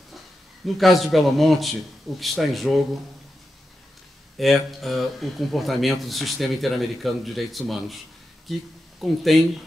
No caso de Belo Monte, o que está em jogo é uh, o comportamento do sistema interamericano de direitos humanos, que contém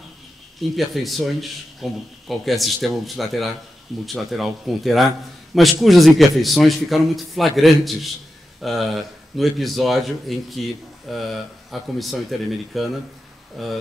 imperfeições, como qualquer sistema multilateral, multilateral conterá, mas cujas imperfeições ficaram muito flagrantes uh, no episódio em que uh, a Comissão Interamericana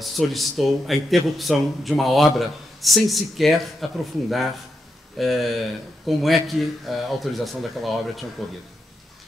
solicitou a interrupção de uma obra sem sequer aprofundar como é que a autorização daquela obra tinha ocorrido.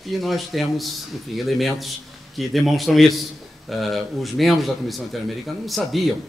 E nós temos, enfim, elementos que demonstram isso. os membros da Comissão Interamericana não sabiam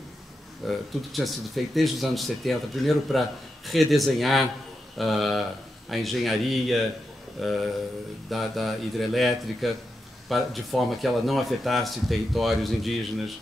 uh, tudo que tinha sido feito desde os anos 70, primeiro para redesenhar uh, a engenharia uh, da, da, hidrelétrica, para, de forma que ela não afetasse territórios indígenas,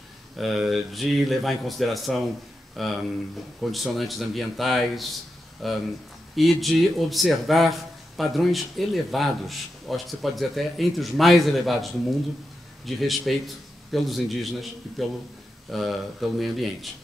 de levar em consideração um, condicionantes ambientais um, e de observar padrões elevados, acho que você pode dizer até entre os mais elevados do mundo, de respeito pelos indígenas e pelo, uh, pelo meio ambiente.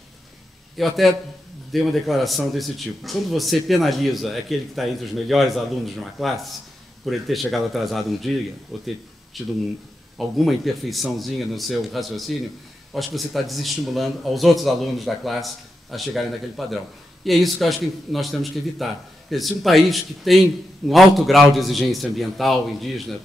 Eu até dei uma declaração desse tipo. Quando você penaliza aquele que está entre os melhores alunos de uma classe, por ele ter chegado atrasado um dia, ou ter tido um, alguma imperfeiçãozinha no seu raciocínio, acho que você está desestimulando aos outros alunos da classe a chegarem naquele padrão. E é isso que eu acho que nós temos que evitar. Se um país que tem um alto grau de exigência ambiental, indígena,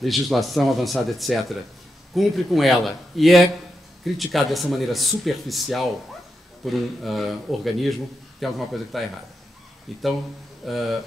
legislação avançada, etc., cumpre com ela e é criticado dessa maneira superficial, por um uh, organismo, tem alguma coisa que está errada. Então, uh,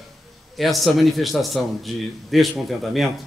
essa manifestação de descontentamento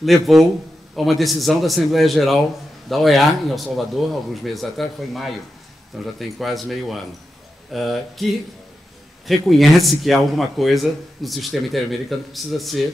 levou a uma decisão da Assembleia Geral da OEA, em El Salvador, alguns meses atrás, foi em maio, então já tem quase meio ano, uh, que reconhece que há alguma coisa no sistema interamericano que precisa ser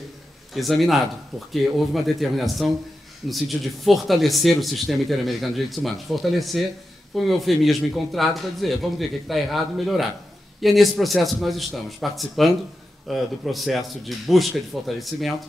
examinado, porque houve uma determinação no sentido de fortalecer o sistema interamericano de direitos humanos. Fortalecer foi um eufemismo encontrado para dizer, vamos ver o que está errado e melhorar. E é nesse processo que nós estamos, participando uh, do processo de busca de fortalecimento,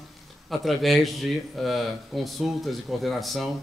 através de uh, consultas e coordenação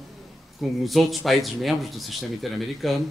com os outros países membros do sistema interamericano,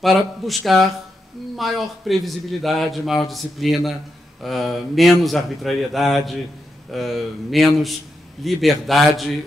para buscar maior previsibilidade, maior disciplina, uh, menos arbitrariedade, menos liberdade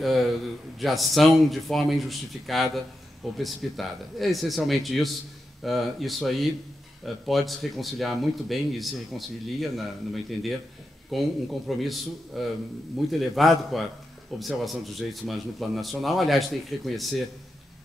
de ação de forma injustificada ou precipitada. É essencialmente isso. Uh, isso aí uh, pode se reconciliar muito bem, e se reconcilia, na, no meu entender, com um compromisso uh, muito elevado com a observação dos direitos humanos no plano nacional. Aliás, tem que reconhecer,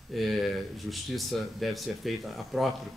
eh, justiça deve ser feita à própria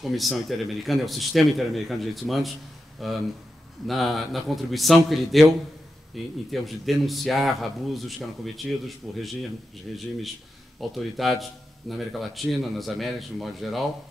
Comissão Interamericana, é o Sistema Interamericano de Direitos Humanos, na, na, contribuição que ele deu em, em, termos de denunciar abusos que eram cometidos por regimes, autoritários na América Latina, nas Américas, de modo geral,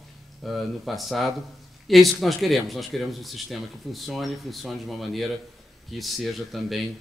no passado. E é isso que nós queremos. Nós queremos um sistema que funcione, funcione de uma maneira que seja também.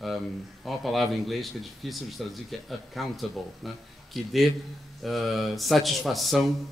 Um, há uma palavra em inglês que é difícil de traduzir, que é accountable, né? que dê uh, satisfação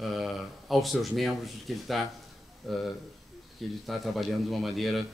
uh, aos seus membros que ele está que ele está trabalhando de uma maneira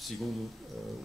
segundo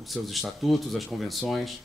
os seus estatutos, as convenções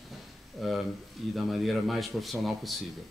e da maneira mais profissional possível.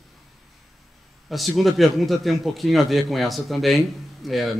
A segunda pergunta tem um pouquinho a ver com essa também. É,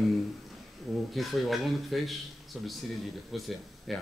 o, quem foi o aluno que fez sobre Líbia? Você. É.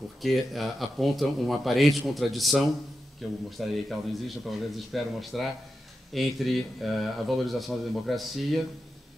Porque aponta uma aparente contradição, que eu mostrarei que ela não existe, pelo menos espero mostrar, entre uh, a valorização da democracia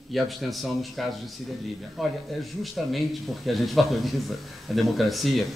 e a abstenção nos casos de Síria e Líbia. Olha, é justamente porque a gente valoriza a democracia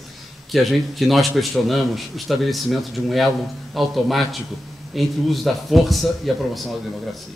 que, a gente, que nós questionamos o estabelecimento de um elo automático entre o uso da força e a promoção da democracia.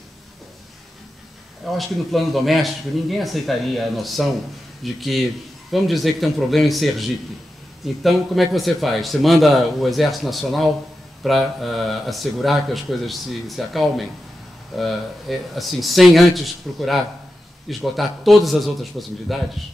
Eu acho que no plano doméstico ninguém aceitaria a noção de que, vamos dizer que tem um problema em Sergipe. Então, como é que você faz? Você manda o Exército Nacional para uh, assegurar que as coisas se, se acalmem, uh, é, assim, sem antes procurar esgotar todas as outras possibilidades?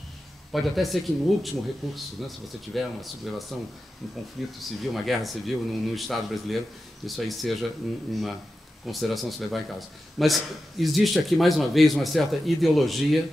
Pode até ser que, no último recurso, né, se você tiver uma sublevação, um conflito civil, uma guerra civil no, no Estado brasileiro, isso aí seja um, uma consideração se levar em causa. Mas existe aqui, mais uma vez, uma certa ideologia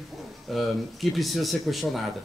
um, que precisa ser questionada,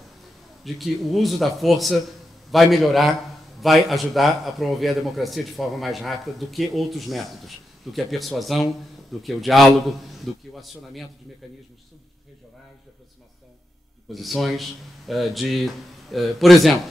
de que o uso da força vai melhorar, vai ajudar a promover a democracia de forma mais rápida do que outros métodos, do que a persuasão, do que o diálogo, do que o acionamento de mecanismos subregionais de aproximação de posições, uh, de, uh, por exemplo,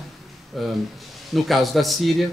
um, no caso da Síria,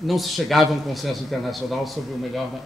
não se chegava a um consenso internacional sobre o melhor.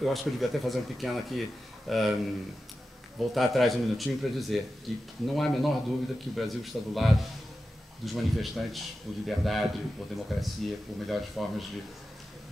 Eu acho que eu devia até fazer um pequeno aqui, voltar atrás um minutinho para dizer que não há a menor dúvida que o Brasil está do lado dos manifestantes por liberdade, por democracia, por melhores formas de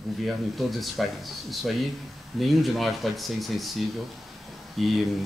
governo em todos esses países. Isso aí, nenhum de nós pode ser insensível e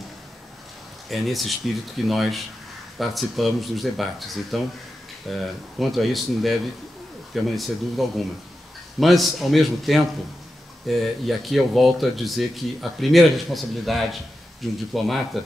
é nesse espírito que nós participamos dos debates. Então, é, quanto a isso, não deve permanecer dúvida alguma. Mas, ao mesmo tempo, é, e aqui eu volto a dizer que a primeira responsabilidade de um diplomata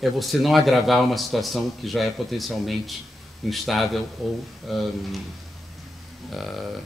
é você não agravar uma situação que já é potencialmente instável ou um, uh,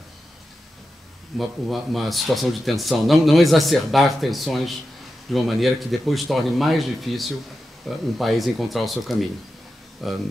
uma, uma, uma, situação de tensão. Não, não, exacerbar tensões de uma maneira que depois torne mais difícil uh, um país encontrar o seu caminho. Um,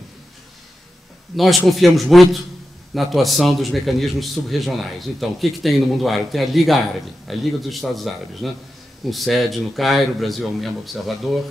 nós confiamos muito na atuação dos mecanismos subregionais. Então, o que, que tem no mundo árabe? Tem a Liga Árabe, a Liga dos Estados Árabes, né? com sede no Cairo, o Brasil é um membro observador.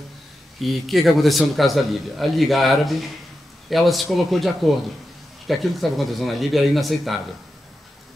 E o que, que aconteceu no caso da Líbia? A Liga Árabe ela se colocou de acordo de que aquilo que estava acontecendo na Líbia era inaceitável.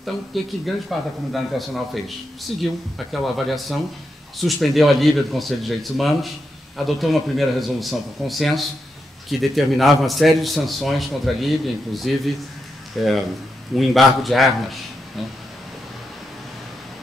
Então, o que, que grande parte da comunidade internacional fez? Seguiu aquela avaliação, suspendeu a Líbia do Conselho de Direitos Humanos, adotou uma primeira resolução por consenso, que determinava uma série de sanções contra a Líbia, inclusive é, um embargo de armas. Né?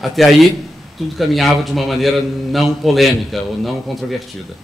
Até aí, tudo caminhava de uma maneira não polêmica ou não controvertida.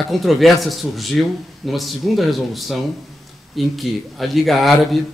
A controvérsia surgiu numa segunda resolução em que a Liga Árabe,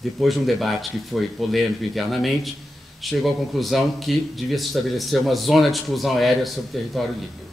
depois de um debate que foi polêmico internamente, chegou à conclusão que devia se estabelecer uma zona de exclusão aérea sobre o território líbio.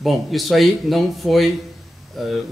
bom, isso aí não foi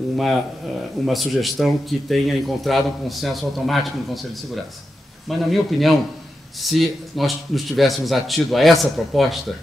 uma, uma sugestão que tenha encontrado um consenso automático no Conselho de Segurança. Mas, na minha opinião, se nós nos tivéssemos atido a essa proposta,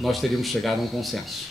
nós teríamos chegado a um consenso.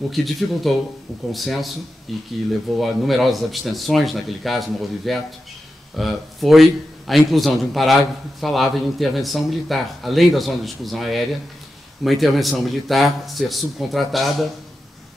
O que dificultou o consenso e que levou a numerosas abstenções, naquele caso, no houve veto, uh, foi a inclusão de um parágrafo que falava em intervenção militar, além da zona de exclusão aérea, uma intervenção militar ser subcontratada,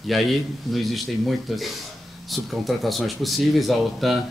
e aí não existem muitas subcontratações possíveis, a OTAN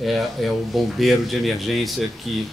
é, é o bombeiro de emergência que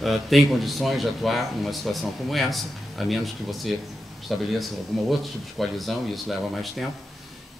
uh, tem condições de atuar numa situação como essa, a menos que você estabeleçam algum outro tipo de coalizão, e isso leva mais tempo.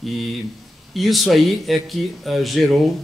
E isso aí é que uh, gerou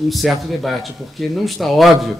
um certo debate, porque não está óbvio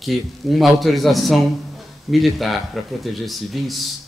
que uma autorização militar para proteger civis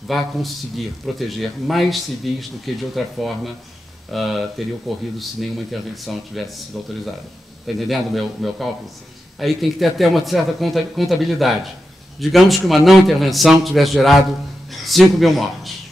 vá conseguir proteger mais civis do que de outra forma uh, teria ocorrido se nenhuma intervenção tivesse sido autorizada. Está entendendo o meu, meu cálculo? Aí tem que ter até uma certa contabilidade. Digamos que uma não intervenção tivesse gerado 5 mil mortes.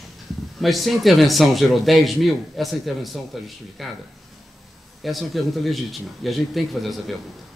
Mas se a intervenção gerou 10 mil, essa intervenção está justificada? Essa é uma pergunta legítima. E a gente tem que fazer essa pergunta.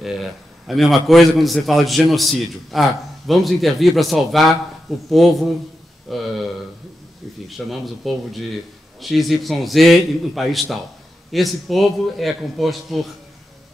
É, a mesma coisa quando você fala de genocídio. Ah, vamos intervir para salvar o povo, uh, enfim, chamamos o povo de XYZ em um país tal. Esse povo é composto por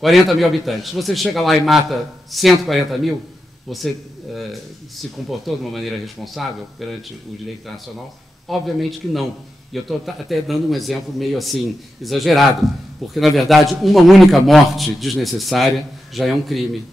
40 mil habitantes. Se você chega lá e mata 140 mil, você eh, se comportou de uma maneira responsável perante o direito internacional? Obviamente que não. E eu estou até dando um exemplo meio assim, exagerado, porque, na verdade, uma única morte desnecessária já é um crime,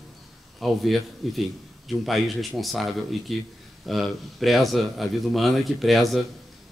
ao ver, enfim, de um país responsável e que uh, preza a vida humana e que preza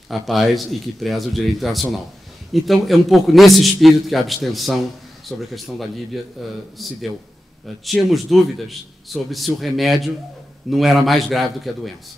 a paz e que preza o direito internacional. Então, é um pouco nesse espírito que a abstenção sobre a questão da Líbia uh, se deu. Uh, tínhamos dúvidas sobre se o remédio não era mais grave do que a doença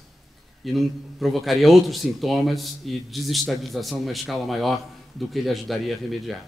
e não provocaria outros sintomas e desestabilização numa escala maior do que ele ajudaria a remediar.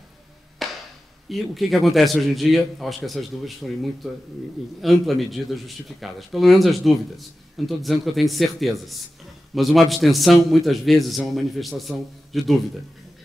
E o que, que acontece hoje em dia? Eu acho que essas dúvidas foram muito, em ampla medida, justificadas. Pelo menos as dúvidas. Eu não estou dizendo que eu tenho certezas, mas uma abstenção, muitas vezes, é uma manifestação de dúvida.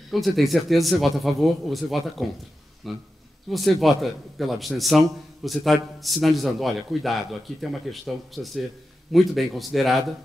Quando você tem certeza, você vota a favor ou você vota contra. Né? Se você vota pela abstenção, você está sinalizando, olha, cuidado, aqui tem uma questão que precisa ser muito bem considerada.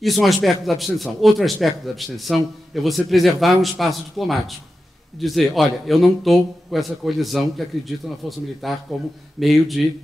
Isso é um aspecto da abstenção. Outro aspecto da abstenção é você preservar um espaço diplomático. Dizer, olha, eu não estou com essa colisão que acredita na força militar como meio de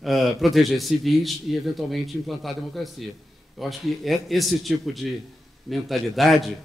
uh, proteger civis e, eventualmente, implantar a democracia. Eu acho que é esse tipo de mentalidade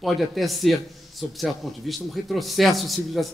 pode até ser, sob certo ponto de vista, um retrocesso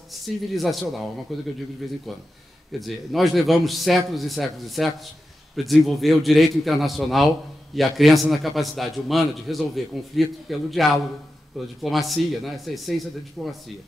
civilizacional, é uma coisa que eu digo de vez em quando. Quer dizer, nós levamos séculos e séculos e séculos para desenvolver o direito internacional e a crença na capacidade humana de resolver conflito pelo diálogo, pela diplomacia, né? essa é a essência da diplomacia.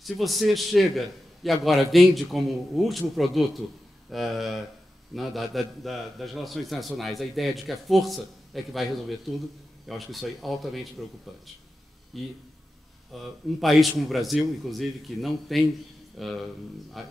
Se você chega e agora vende como o último produto uh, né, da, da, da, das relações internacionais a ideia de que a força é que vai resolver tudo, eu acho que isso é altamente preocupante. E uh, um país como o Brasil, inclusive, que não tem,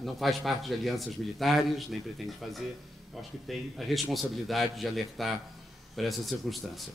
não faz parte de alianças militares, nem pretende fazer, eu acho que tem a responsabilidade de alertar para essa circunstância.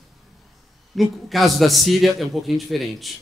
No caso da Síria, é um pouquinho diferente.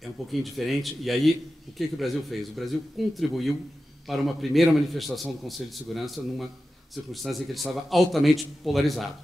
É um pouquinho diferente. E aí, o que, que o Brasil fez? O Brasil contribuiu para uma primeira manifestação do Conselho de Segurança numa circunstância em que ele estava altamente polarizado.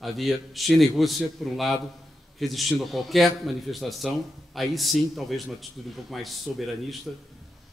Havia China e Rússia, por um lado, resistindo a qualquer manifestação, aí sim, talvez uma atitude um pouco mais soberanista, ah,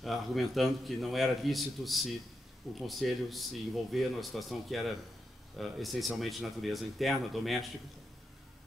argumentando que não era lícito se o Conselho se envolver numa situação que era uh, essencialmente de natureza interna, doméstica,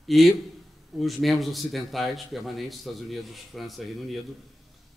e os membros ocidentais permanentes, Estados Unidos, França Reino Unido,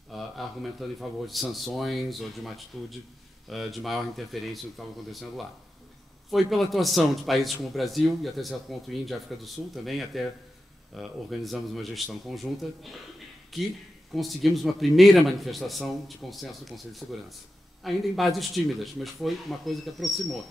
uh, argumentando em favor de sanções ou de uma atitude uh, de maior interferência no que estava acontecendo lá. Foi pela atuação de países como o Brasil e até certo ponto Índia e África do Sul também, até organizamos uma gestão conjunta, que conseguimos uma primeira manifestação de consenso do Conselho de Segurança. Ainda em bases tímidas, mas foi uma coisa que aproximou.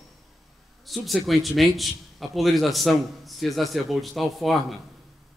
Subsequentemente, a polarização se exacerbou de tal forma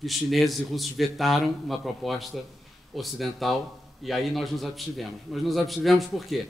que chineses e russos vetaram uma proposta ocidental e aí nós nos abstivemos. Mas nos abstivemos por quê?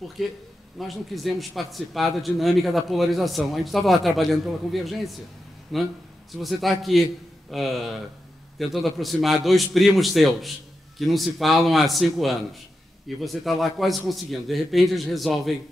Porque nós não quisemos participar da dinâmica da polarização. A gente estava lá trabalhando pela convergência. Né? Se você está aqui uh, tentando aproximar dois primos seus que não se falam há cinco anos e você está lá quase conseguindo, de repente eles resolvem,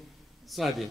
sabe,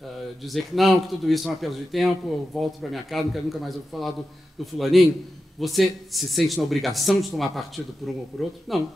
uh, dizer que não, que tudo isso é uma perda de tempo, eu volto para minha casa, quero nunca mais ouvir falar do, do fulaninho, você se sente na obrigação de tomar partido por um ou por outro? Não.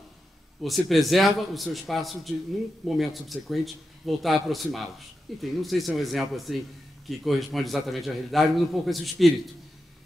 Você preserva o seu espaço de, num momento subsequente, voltar a aproximá-los. Enfim, não sei se é um exemplo assim que corresponde exatamente à realidade, mas um pouco esse espírito.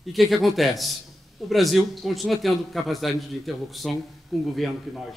E o que, que acontece? O Brasil continua tendo capacidade de interlocução com o governo que nós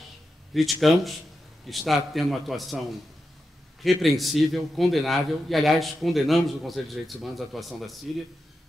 criticamos, que está tendo uma atuação repreensível, condenável, e, aliás, condenamos no Conselho de Direitos Humanos a atuação da Síria,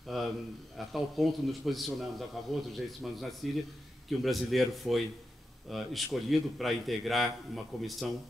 um, a tal ponto nos posicionamos a favor dos direitos humanos na Síria, que um brasileiro foi uh, escolhido para integrar uma comissão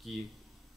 que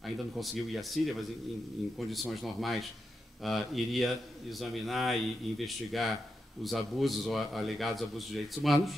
ainda não conseguiu ir à Síria, mas em, em, condições normais uh, iria examinar e investigar os abusos ou alegados abusos de direitos humanos,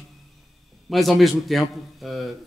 mas, ao mesmo tempo, uh,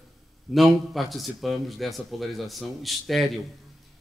não participamos dessa polarização estéril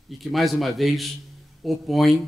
e que, mais uma vez, opõe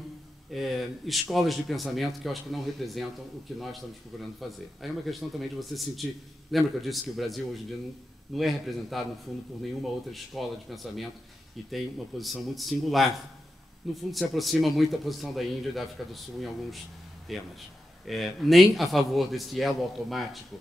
é, escolas de pensamento que eu acho que não representam o que nós estamos procurando fazer. Aí é uma questão também de você sentir. Lembra que eu disse que o Brasil hoje em dia não, não é representado, no fundo, por nenhuma outra escola de pensamento e tem uma posição muito singular. No fundo, se aproxima muito da posição da Índia e da África do Sul em alguns temas. É, nem a favor desse elo automático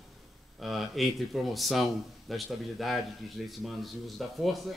uh, entre promoção da estabilidade dos direitos humanos e uso da força,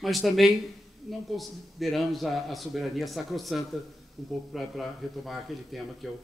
mas também não consideramos a, a soberania sacrossanta, um pouco para retomar aquele tema que eu,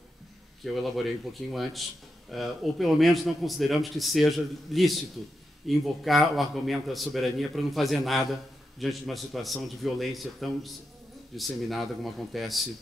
que eu elaborei um pouquinho antes, uh, ou pelo menos não consideramos que seja lícito invocar o argumento da soberania para não fazer nada diante de uma situação de violência tão disseminada como acontece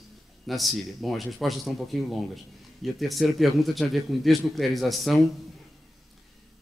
na Síria. Bom, as respostas estão um pouquinho longas. E a terceira pergunta tinha a ver com desnuclearização,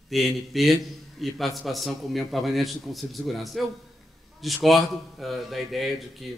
TNP e participação como membro permanente do Conselho de Segurança. Eu Discordo uh, da ideia de que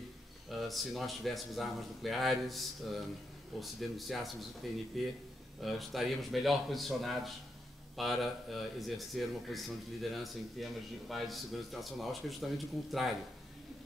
uh, se nós tivéssemos armas nucleares uh, ou se denunciássemos o TNP, estaríamos melhor posicionados para exercer uma posição de liderança em temas de paz e segurança internacional. Acho que é justamente o contrário.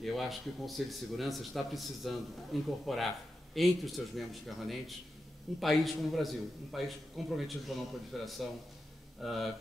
Eu acho que o Conselho de Segurança está precisando incorporar entre os seus membros permanentes um país como o Brasil, um país comprometido com a não proliferação,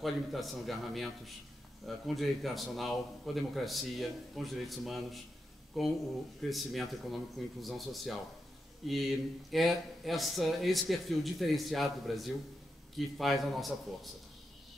com a limitação de armamentos, eh, com o direito internacional, com a democracia, com os direitos humanos, com o crescimento econômico, a inclusão social. E é essa, esse perfil diferenciado do Brasil que faz a nossa força.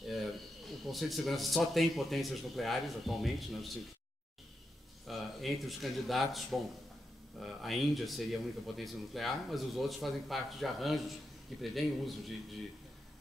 É, o Conselho de Segurança só tem potências nucleares atualmente, né, uh, entre os candidatos, bom, uh, a Índia seria a única potência nuclear, mas os outros fazem parte de arranjos que prevêem o uso de, de,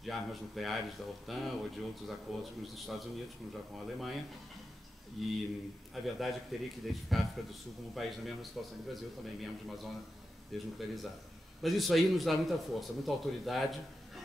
de armas nucleares da OTAN ou de outros acordos com os Estados Unidos, como o Japão e a Alemanha. E a verdade é que teria que identificar a África do Sul como um país na mesma situação do Brasil, também membro de uma zona desnuclearizada. Mas isso aí nos dá muita força, muita autoridade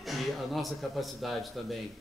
e a nossa capacidade também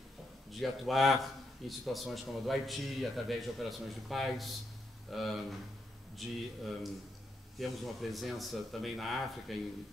de atuar em situações como a do Haiti, através de operações de paz, de termos uma presença também na África, em,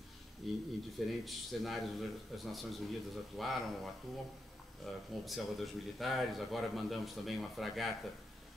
em, em, diferentes cenários as Nações Unidas atuaram ou atuam, uh, com observadores militares. Agora mandamos também uma fragata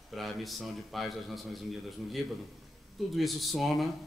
para a missão de paz das Nações Unidas no Líbano. Tudo isso soma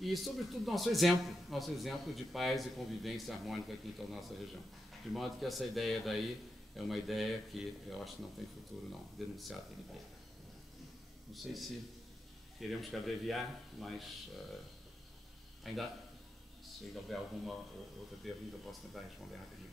e, sobretudo, nosso exemplo, nosso exemplo de paz e convivência harmônica aqui em a nossa região. De modo que essa ideia daí é uma ideia que eu acho que não tem futuro, não, denunciar a TNP. Não sei se queremos que abreviar, mas uh, ainda, se ainda houver alguma outra pergunta, eu posso tentar responder rapidinho.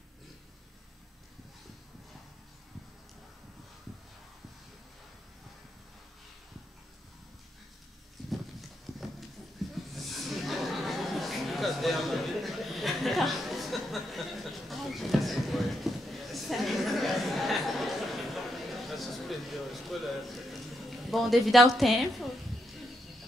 Bom, devido ao tempo,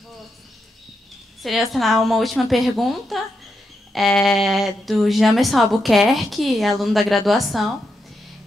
vou selecionar uma última pergunta é, do Jamerson Albuquerque, aluno da graduação.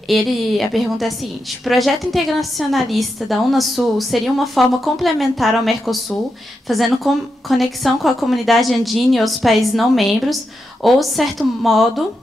Ele, a pergunta é a seguinte: projeto internacionalista da Unasul seria uma forma complementar ao Mercosul, fazendo com, conexão com a comunidade andina e outros países não membros, ou, de certo modo,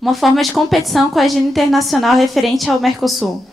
uma forma de competição com a agenda internacional referente ao Mercosul?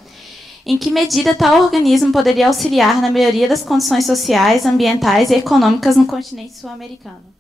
Em que medida tal organismo poderia auxiliar na melhoria das condições sociais, ambientais e econômicas no continente sul-americano?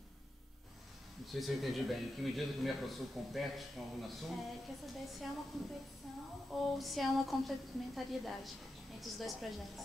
Sei se eu entendi bem. Em que medida que o Mercosul compete com a Unasul? É, quer saber se é uma competição ou se é uma complementariedade entre os dois projetos.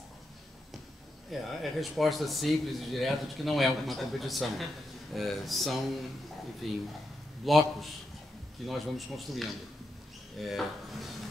É, a resposta simples e direta de que não é uma competição. É, são, enfim, blocos que nós vamos construindo. É,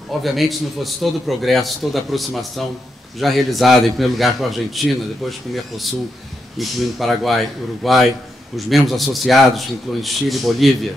obviamente, se não fosse todo o progresso, toda a aproximação já realizada, em primeiro lugar com a Argentina, depois com o Mercosul, incluindo Paraguai, Uruguai, os membros associados, que incluem Chile e Bolívia,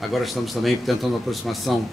agora estamos também tentando aproximação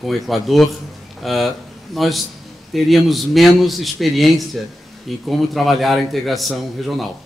com o Equador, uh, nós teríamos menos experiência em como trabalhar a integração regional.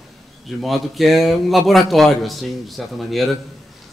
De modo que é um laboratório, assim, de certa maneira,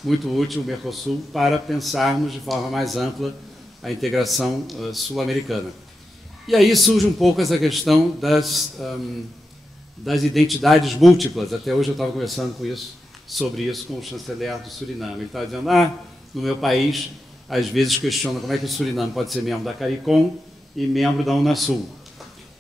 muito útil o Mercosul para pensarmos de forma mais ampla a integração uh, sul-americana. E aí surge um pouco essa questão das, um, das identidades múltiplas. Até hoje eu estava conversando com isso, sobre isso com o chanceler do Suriname. Ele estava dizendo, ah, no meu país, às vezes questiona como é que o Suriname pode ser membro da CARICOM e membro da Unasul.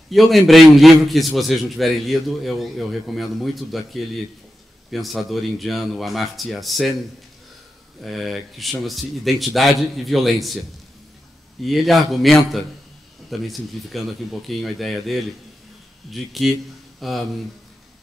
E eu lembrei um livro que, se vocês não tiverem lido, eu, eu recomendo muito, daquele pensador indiano Amartya Sen, é, que chama-se Identidade e Violência. E ele argumenta, também simplificando aqui um pouquinho a ideia dele, de que um,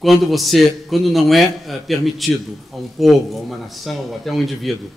quando você, quando não é uh, permitido a um povo, a uma nação, ou até a um indivíduo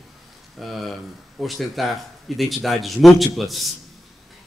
uh, ostentar identidades múltiplas,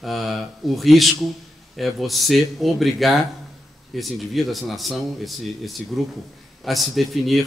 uh, o risco é você obrigar esse indivíduo, essa nação, esse, esse grupo, a se definir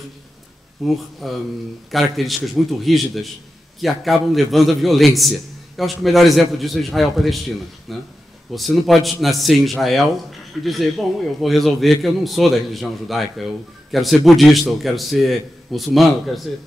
por um, características muito rígidas que acabam levando à violência eu acho que o melhor exemplo disso é Israel-Palestina. Né? Você não pode nascer em Israel e dizer, bom, eu vou resolver que eu não sou da religião judaica, eu quero ser budista, eu quero ser muçulmano, eu quero ser.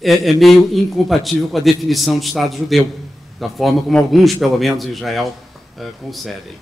É, é meio incompatível com a definição de Estado judeu, da forma como alguns, pelo menos em Israel, uh, concedem.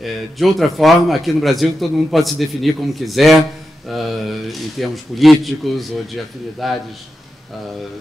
É, de outra forma, aqui no Brasil, todo mundo pode se definir como quiser, uh, em termos políticos ou de afinidades uh,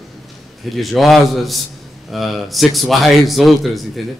religiosas sexuais, outras, entendeu?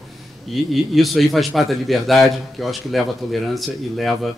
E, e, isso aí faz parte da liberdade, que eu acho que leva à tolerância e leva,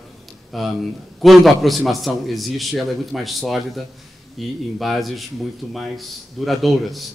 um, quando a aproximação existe, ela é muito mais sólida e em bases muito mais duradouras.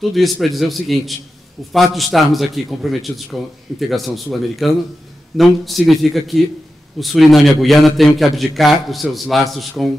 Tudo isso para dizer o seguinte: o fato de estarmos aqui comprometidos com a integração sul-americana não significa que o Suriname e a Guiana tenham que abdicar dos seus laços com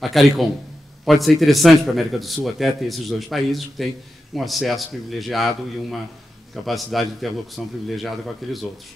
a CARICOM. pode ser interessante para a América do Sul até ter esses dois países que têm um acesso privilegiado e uma capacidade de interlocução privilegiada com aqueles outros.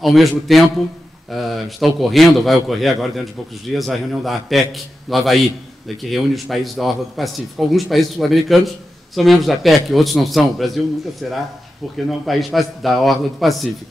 Ao mesmo tempo, uh, está ocorrendo, vai ocorrer agora dentro de poucos dias, a reunião da APEC, no Havaí, né, que reúne os países da Orla do Pacífico. Alguns países sul-americanos são membros da APEC, outros não são. O Brasil nunca será, porque não é um país da Orla do Pacífico.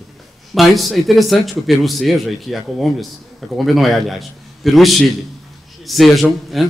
Mas é interessante que o Peru seja, e que a Colômbia, a Colômbia não é, aliás, Peru e Chile, Chile. sejam. Hein?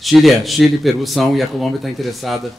Chile é, Chile e Peru são, e a Colômbia está interessada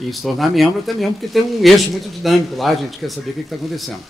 em se tornar membro, até mesmo porque tem um eixo muito dinâmico lá, a gente quer saber o que está acontecendo.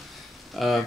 Uh,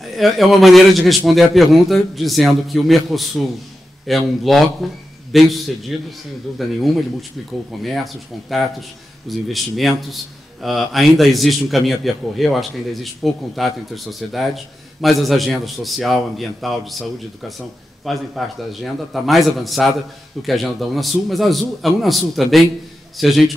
é, é uma maneira de responder à pergunta dizendo que o Mercosul é um bloco bem sucedido, sem dúvida nenhuma, ele multiplicou o comércio, os contatos, os investimentos. Uh, ainda existe um caminho a percorrer, eu acho que ainda existe pouco contato entre as sociedades, mas as agendas social, ambiental, de saúde e educação fazem parte da agenda, está mais avançada do que a agenda da Unasul, mas a Unasul também, se a gente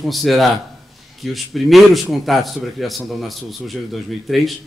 considerar que os primeiros contatos sobre a criação da Unasul surgiram em 2003,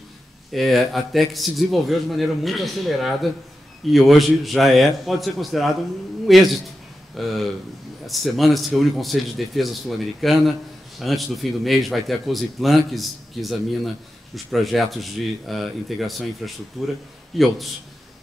é, até que se desenvolveu de maneira muito acelerada e hoje já é, pode ser considerado um, um êxito. Uh, essa semana se reúne o Conselho de Defesa Sul-Americana, antes do fim do mês vai ter a COSIPLAN, que, que examina os projetos de uh, integração e infraestrutura e outros.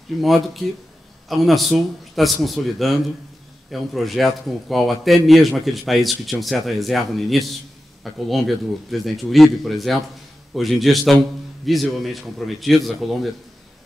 De modo que a Unasul está se consolidando, é um projeto com o qual até mesmo aqueles países que tinham certa reserva no início, a Colômbia do presidente Uribe, por exemplo, hoje em dia estão visivelmente comprometidos. A Colômbia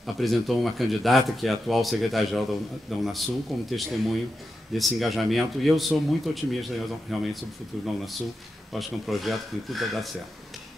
apresentou uma candidata, que é a atual secretária-geral da Unasul, como testemunho desse engajamento, e eu sou muito otimista realmente sobre o futuro da Unasul. Acho que é um projeto que tem tudo para dar certo.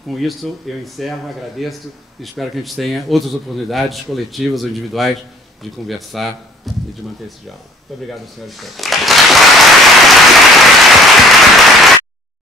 Com isso, eu encerro, agradeço e espero que a gente tenha outras oportunidades coletivas ou individuais de conversar e de manter esse diálogo. Muito obrigado, senhor.